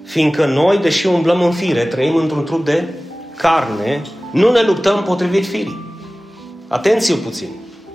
Fiindcă noi, deși umblăm în fire, trăim într-un trup de carne, nu ne luptăm potrivit firii. Atenție puțin.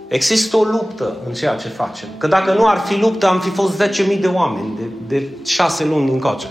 Există o luptă în ceea ce facem. Că dacă nu ar fi luptă, am fi fost 10.000 de oameni de, de 6 luni încoace.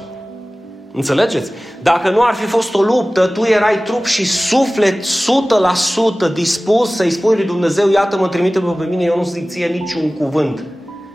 Înțelegeți? Dacă nu ar fi fost o luptă, tu erai trup și suflet 100% dispus să-i spui lui Dumnezeu, iată mă trimite pe mine, eu nu zic ție niciun cuvânt.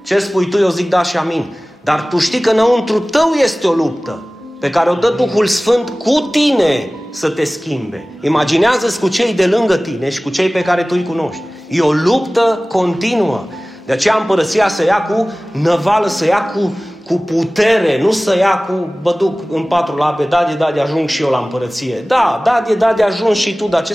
Ce spui tu, eu zic da și amin. Dar tu știi că înăuntru tău este o luptă pe care o dă Duhul Sfânt cu tine să te schimbe. Imaginează-ți cu cei de lângă tine și cu cei pe care tu îi cunoști. E o luptă continuă. De aceea împărăția să ia cu năvală, să ia cu, cu putere, nu să ia cu, bă duc în patru labe, da de da de ajung și eu la împărăție. Da, da de da de ajung și tu, dar ce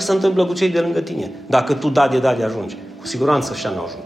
se întâmplă cu cei de lângă tine? Dacă tu da de da de ajungi. Cu siguranță așa nu ajung.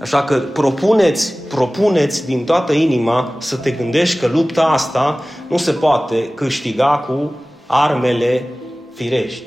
Așa că propuneți, propuneți din toată inima să te gândești că lupta asta nu se poate câștiga cu armele firești.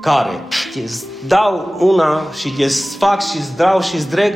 Care îți dau una și îți fac și îți dau și îți dreg.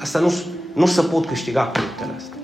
Asta nu, nu se pot câștiga cu luptele astea.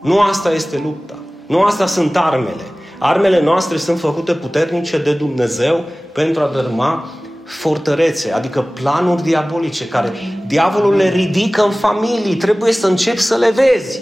Nu asta este lupta. Nu asta sunt armele. Armele noastre sunt făcute puternice de Dumnezeu pentru a dărma fortărețe, adică planuri diabolice care diavolul le ridică în familii. Trebuie să începi să le vezi.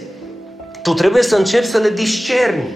Tu trebuie să începi să le discerni.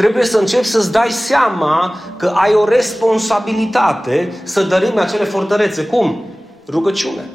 Trebuie să începi să-ți dai seama că ai o responsabilitate să dărâmi acele fortărețe. Cum? Rugăciune.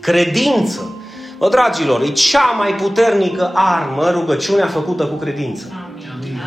Credință. Bă, dragilor, e cea mai puternică armă rugăciunea făcută cu credință.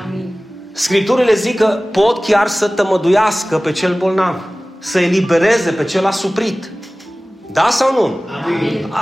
Amin. Scripturile zic că pot chiar să tămăduiască pe cel bolnav să elibereze pe cel asuprit. Da sau nu? Amin.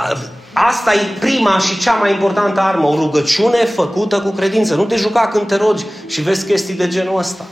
Asta e prima și cea mai importantă armă, o rugăciune făcută cu credință. Nu te juca când te rogi și vezi chestii de genul ăsta.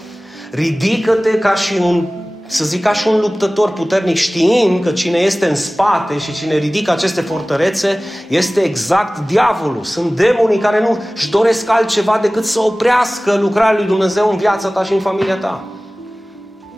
Ridică-te ca și un, să zic, ca și un luptător puternic, știind că cine este în spate și cine ridică aceste fortărețe este exact diavolul. Sunt demonii care nu își doresc altceva decât să oprească lucrarea lui Dumnezeu în viața ta și în familia ta.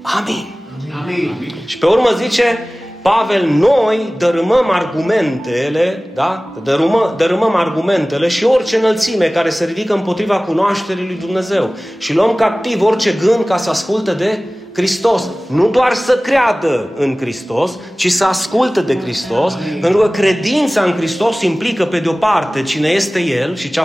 Amin. Amin. Și pe urmă zice Pavel, noi dărâmăm argumentele, da? Dărâmă, dărâmăm argumentele și orice înălțime care se ridică împotriva cunoașterii lui Dumnezeu. Și luăm captiv orice gând ca să asculte de Hristos. Nu doar să creadă în Hristos, ci să asculte de Hristos, Amin. pentru că credința în Hristos implică pe de o parte cine este El și ce a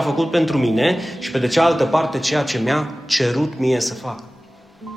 făcut pentru mine și pe de cealaltă parte ceea ce mi-a cerut mie să fac.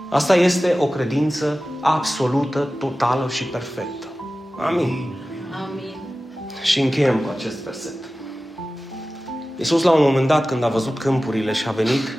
Asta este o credință absolută, totală și perfectă. Amin. Amin. Și încheiem cu acest verset. Iisus la un moment dat când a văzut câmpurile și a venit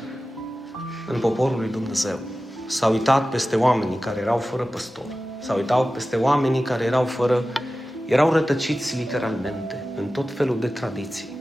în poporul lui Dumnezeu, s-a uitat peste oamenii care erau fără păstor, s-a uitat peste oamenii care erau fără, erau rătăciți literalmente în tot felul de tradiții.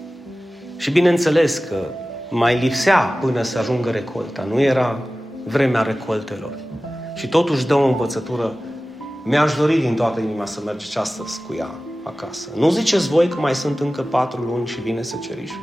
Și bineînțeles că mai lipsea până să ajungă recolta, nu era vremea recoltelor. Și totuși dă o învățătură. Mi-aș dori din toată inima să mergeți astăzi cu ea acasă. Nu ziceți voi că mai sunt încă patru luni și vine secerișul.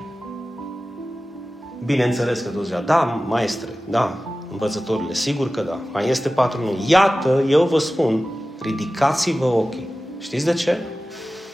Bineînțeles că toți da, maestre, da, învățătorile, sigur că da, mai este patru luni. Iată, eu vă spun, ridicați-vă ochii. Știți de ce?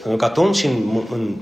Pentru că atunci, în, în,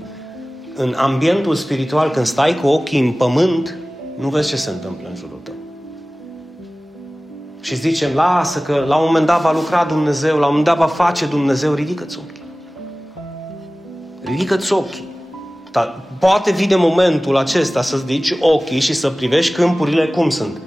în ambientul spiritual, când stai cu ochii în pământ, nu vezi ce se întâmplă în jurul tău. Și zicem, lasă că la un moment dat va lucra Dumnezeu, la un moment dat va face Dumnezeu, ridică-ți ochii. Ridică-ți ochii. Dar poate vine momentul acesta să-ți ridici ochii și să privești câmpurile cum sunt.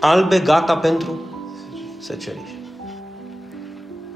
Albe, gata pentru seceriș.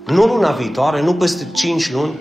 Nu luna viitoare, nu peste 5 luni,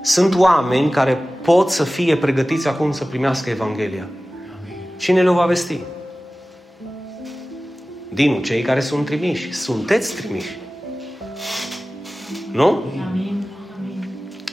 sunt oameni care pot să fie pregătiți acum să primească Evanghelia. Cine le va vesti? Din cei care sunt trimiși. Sunteți trimiși. Nu? Amin.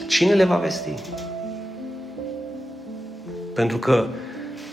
Cine le va vesti? Pentru că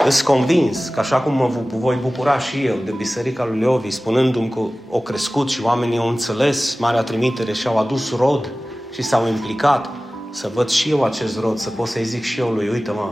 Îs convins că așa cum mă voi bucura și eu de Biserica lui Leovi, spunându-mi că o crescut și oamenii au înțeles Marea Trimitere și au adus rod și s-au implicat, să văd și eu acest rod, să pot să-i zic și eu lui, uite mă,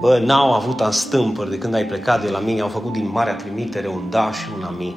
bă, n-au avut stâmpări de când ai plecat de la mine, au făcut din Marea Trimitere un da și un amin.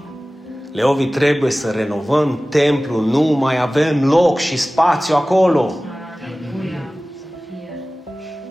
Leovi, trebuie să renovăm templul, nu mai avem loc și spațiu acolo.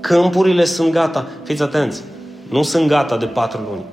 Câmpurile sunt gata. Fiți atenți, nu sunt gata de patru luni.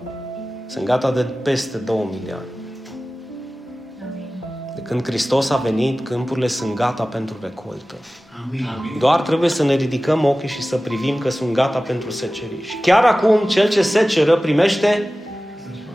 Sunt gata de peste 2000 de ani. De când Hristos a venit, câmpurile sunt gata pentru recoltă. Amin. Doar trebuie să ne ridicăm ochii și să privim că sunt gata pentru seceriș. Chiar acum, cel ce seceră primește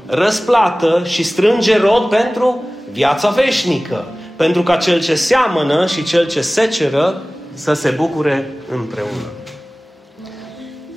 răsplată și strânge rod pentru viața veșnică. Pentru ca cel ce seamănă și cel ce seceră să se bucure împreună.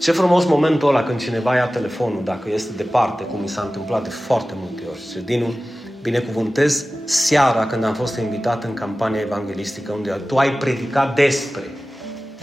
Ce frumos momentul ăla când cineva ia telefonul, dacă este departe, cum mi s-a întâmplat de foarte multe ori. Și Dinu, binecuvântez seara când am fost invitat în campania evanghelistică unde tu ai predicat despre.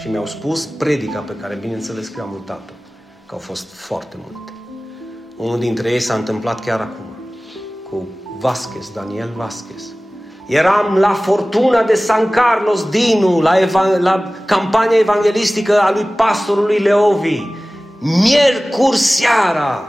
Și mi-au spus predica pe care, bineînțeles, că am uitat-o. Că au fost foarte multe. Unul dintre ei s-a întâmplat chiar acum. Cu Vasquez, Daniel Vasquez. Eram la Fortuna de San Carlos Dinu, la, eva- la campania evanghelistică a lui pastorului Leovi. Miercuri seara,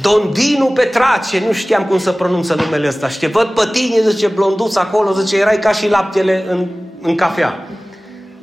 Don Dinu Petrace, nu știam cum să pronunță numele ăsta. Și te văd pe tine, zice, blonduț acolo, zice, erai ca și laptele în, în cafea.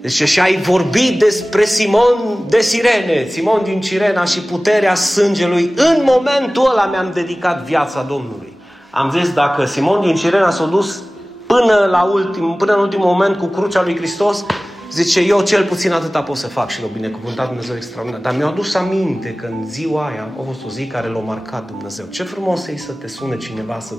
Deci și ai vorbit despre Simon de Sirene, Simon din Cirena și puterea sângelui. În momentul ăla mi-am dedicat viața Domnului. Am zis, dacă Simon din Cirena s-a dus până, la ultim, până în ultimul moment cu crucea lui Hristos, zice, eu cel puțin atâta pot să fac și l-a binecuvântat Dumnezeu extraordinar. Dar mi-a adus aminte că în ziua aia a fost o zi care l-a marcat Dumnezeu. Ce frumos e să te sune cineva să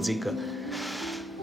zică,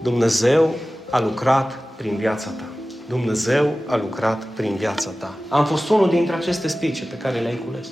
Dumnezeu a lucrat prin viața ta. Dumnezeu a lucrat prin viața ta. Am fost unul dintre aceste spice pe care le-ai cules.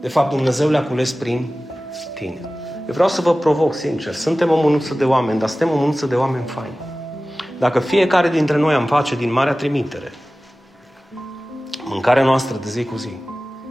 De fapt, Dumnezeu le-a cules prin tine. Eu vreau să vă provoc, sincer, suntem o mânuță de oameni, dar suntem o mânuță de oameni faini. Dacă fiecare dintre noi am face din marea trimitere mâncarea noastră de zi cu zi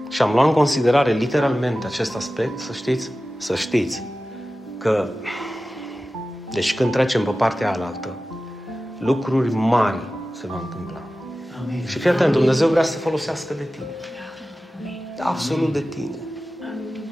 și am luat în considerare literalmente acest aspect, să știți, să știți că deci când trecem pe partea alaltă, lucruri mari se va întâmpla. Amin. Și fii atent, Dumnezeu vrea să folosească de tine. Absolut de tine.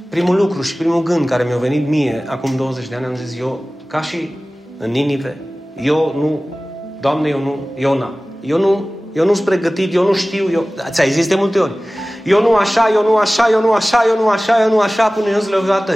Primul lucru și primul gând care mi-a venit mie acum 20 de ani, am zis eu, ca și în Ninive, eu nu, Doamne, eu nu, Iona, eu nu, eu nu sunt pregătit, eu nu știu, eu, ți-ai zis de multe ori, eu nu așa, eu nu așa, eu nu așa, eu nu așa, eu nu așa, până eu zile o dată,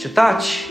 ce taci,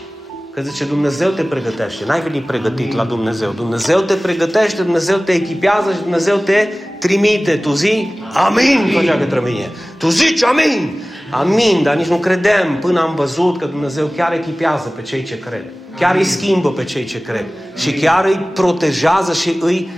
Că zice, Dumnezeu te pregătește. N-ai venit pregătit la Dumnezeu. Dumnezeu te pregătește, Dumnezeu te echipează și Dumnezeu te trimite. Tu zi, amin, făcea către mine. Tu zici, amin. Amin, dar nici nu credem până am văzut că Dumnezeu chiar echipează pe cei ce cred. Chiar îi schimbă pe cei ce cred. Și chiar îi protejează și îi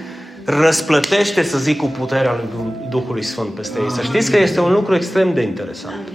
răsplătește, să zic, cu puterea lui Duhului Sfânt peste ei. Să știți că este un lucru extrem de interesant.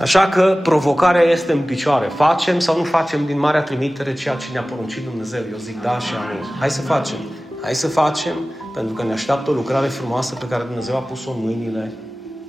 Așa că provocarea este în picioare. Facem sau nu facem din marea trimitere ceea ce ne-a poruncit Dumnezeu? Eu zic da și amin. Hai să facem. Hai să facem, pentru că ne așteaptă o lucrare frumoasă pe care Dumnezeu a pus-o în mâinile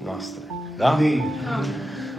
noastre. Da? Amin.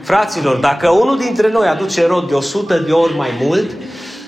Fraților, dacă unul dintre noi aduce rod de 100 de ori mai mult,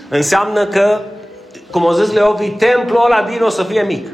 înseamnă că, cum au zis Leovi, templul ăla din o să fie mic.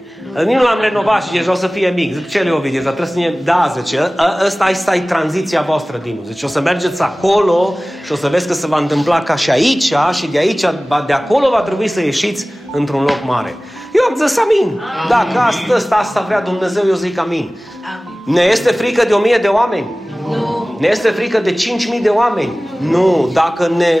Nici nu l-am renovat și deja o să fie mic. Zic, ce le ovi, deja trebuie să ne... Da, zice, ăsta, asta e tranziția voastră, Dinu. Zice, o să mergeți acolo și o să vezi că se va întâmpla ca și aici și de aici, de acolo va trebui să ieșiți într-un loc mare. Eu am zis amin. amin. Dacă asta, asta, asta vrea Dumnezeu, eu zic amin. amin. Ne este frică de o mie de oameni? Nu. Ne este frică de cinci mii de oameni? Nu. Dacă ne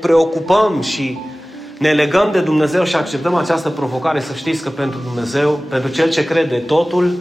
preocupăm și ne legăm de Dumnezeu și acceptăm această provocare, să știți că pentru Dumnezeu, pentru Cel ce crede, totul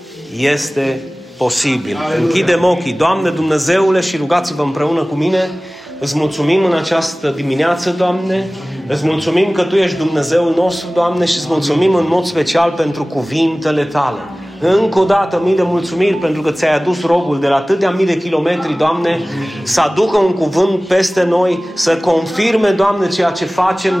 este posibil. Aleluia. Închidem ochii. Doamne Dumnezeule și rugați-vă împreună cu mine. Îți mulțumim în această dimineață, Doamne. Îți mulțumim că Tu ești Dumnezeul nostru, Doamne, și îți mulțumim în mod special pentru cuvintele Tale. Încă o dată mii de mulțumiri pentru că ți-ai adus robul de la atâtea mii de kilometri, Doamne, să aducă un cuvânt peste noi, să confirme, Doamne, ceea ce facem,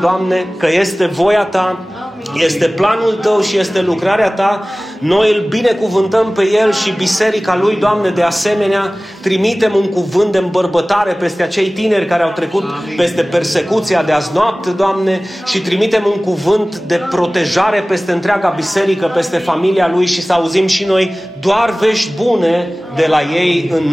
Doamne, că este voia Ta, este planul Tău și este lucrarea Ta. Noi îl binecuvântăm pe El și biserica Lui, Doamne, de asemenea, trimitem un cuvânt de îmbărbătare peste acei tineri care au trecut peste persecuția de azi noapte, Doamne, și trimitem un cuvânt de protejare peste întreaga biserică, peste familia Lui și să auzim și noi doar vești bune de la ei în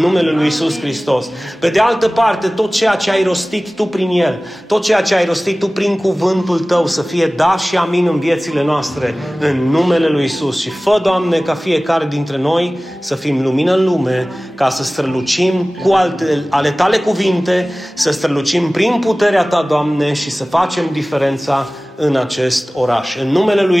numele Lui Isus Hristos. Pe de altă parte, tot ceea ce ai rostit Tu prin El, tot ceea ce ai rostit Tu prin cuvântul Tău să fie da și amin în viețile noastre, în numele Lui Isus. Și fă, Doamne, ca fiecare dintre noi să fim lumină în lume, ca să strălucim cu alte, ale Tale cuvinte, să strălucim prin puterea Ta, Doamne, și să facem diferența în acest oraș. În numele Lui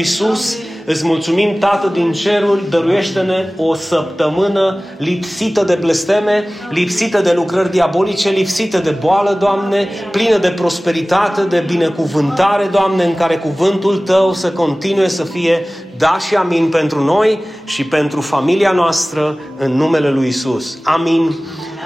Isus, îți mulțumim, Tată din ceruri, dăruiește-ne o săptămână lipsită de blesteme, lipsită de lucrări diabolice, lipsită de boală, Doamne, plină de prosperitate, de binecuvântare, Doamne, în care cuvântul Tău să continue să fie da și amin pentru noi și pentru familia noastră, în numele Lui Isus. Amin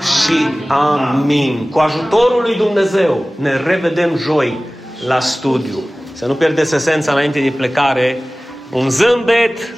și amin. Cu ajutorul lui Dumnezeu ne revedem joi la studiu. Să nu pierdeți esența înainte de plecare. Un zâmbet,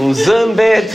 un zâmbet,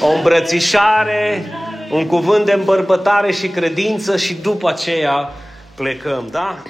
o îmbrățișare, un cuvânt de îmbărbătare și credință și după aceea plecăm, da?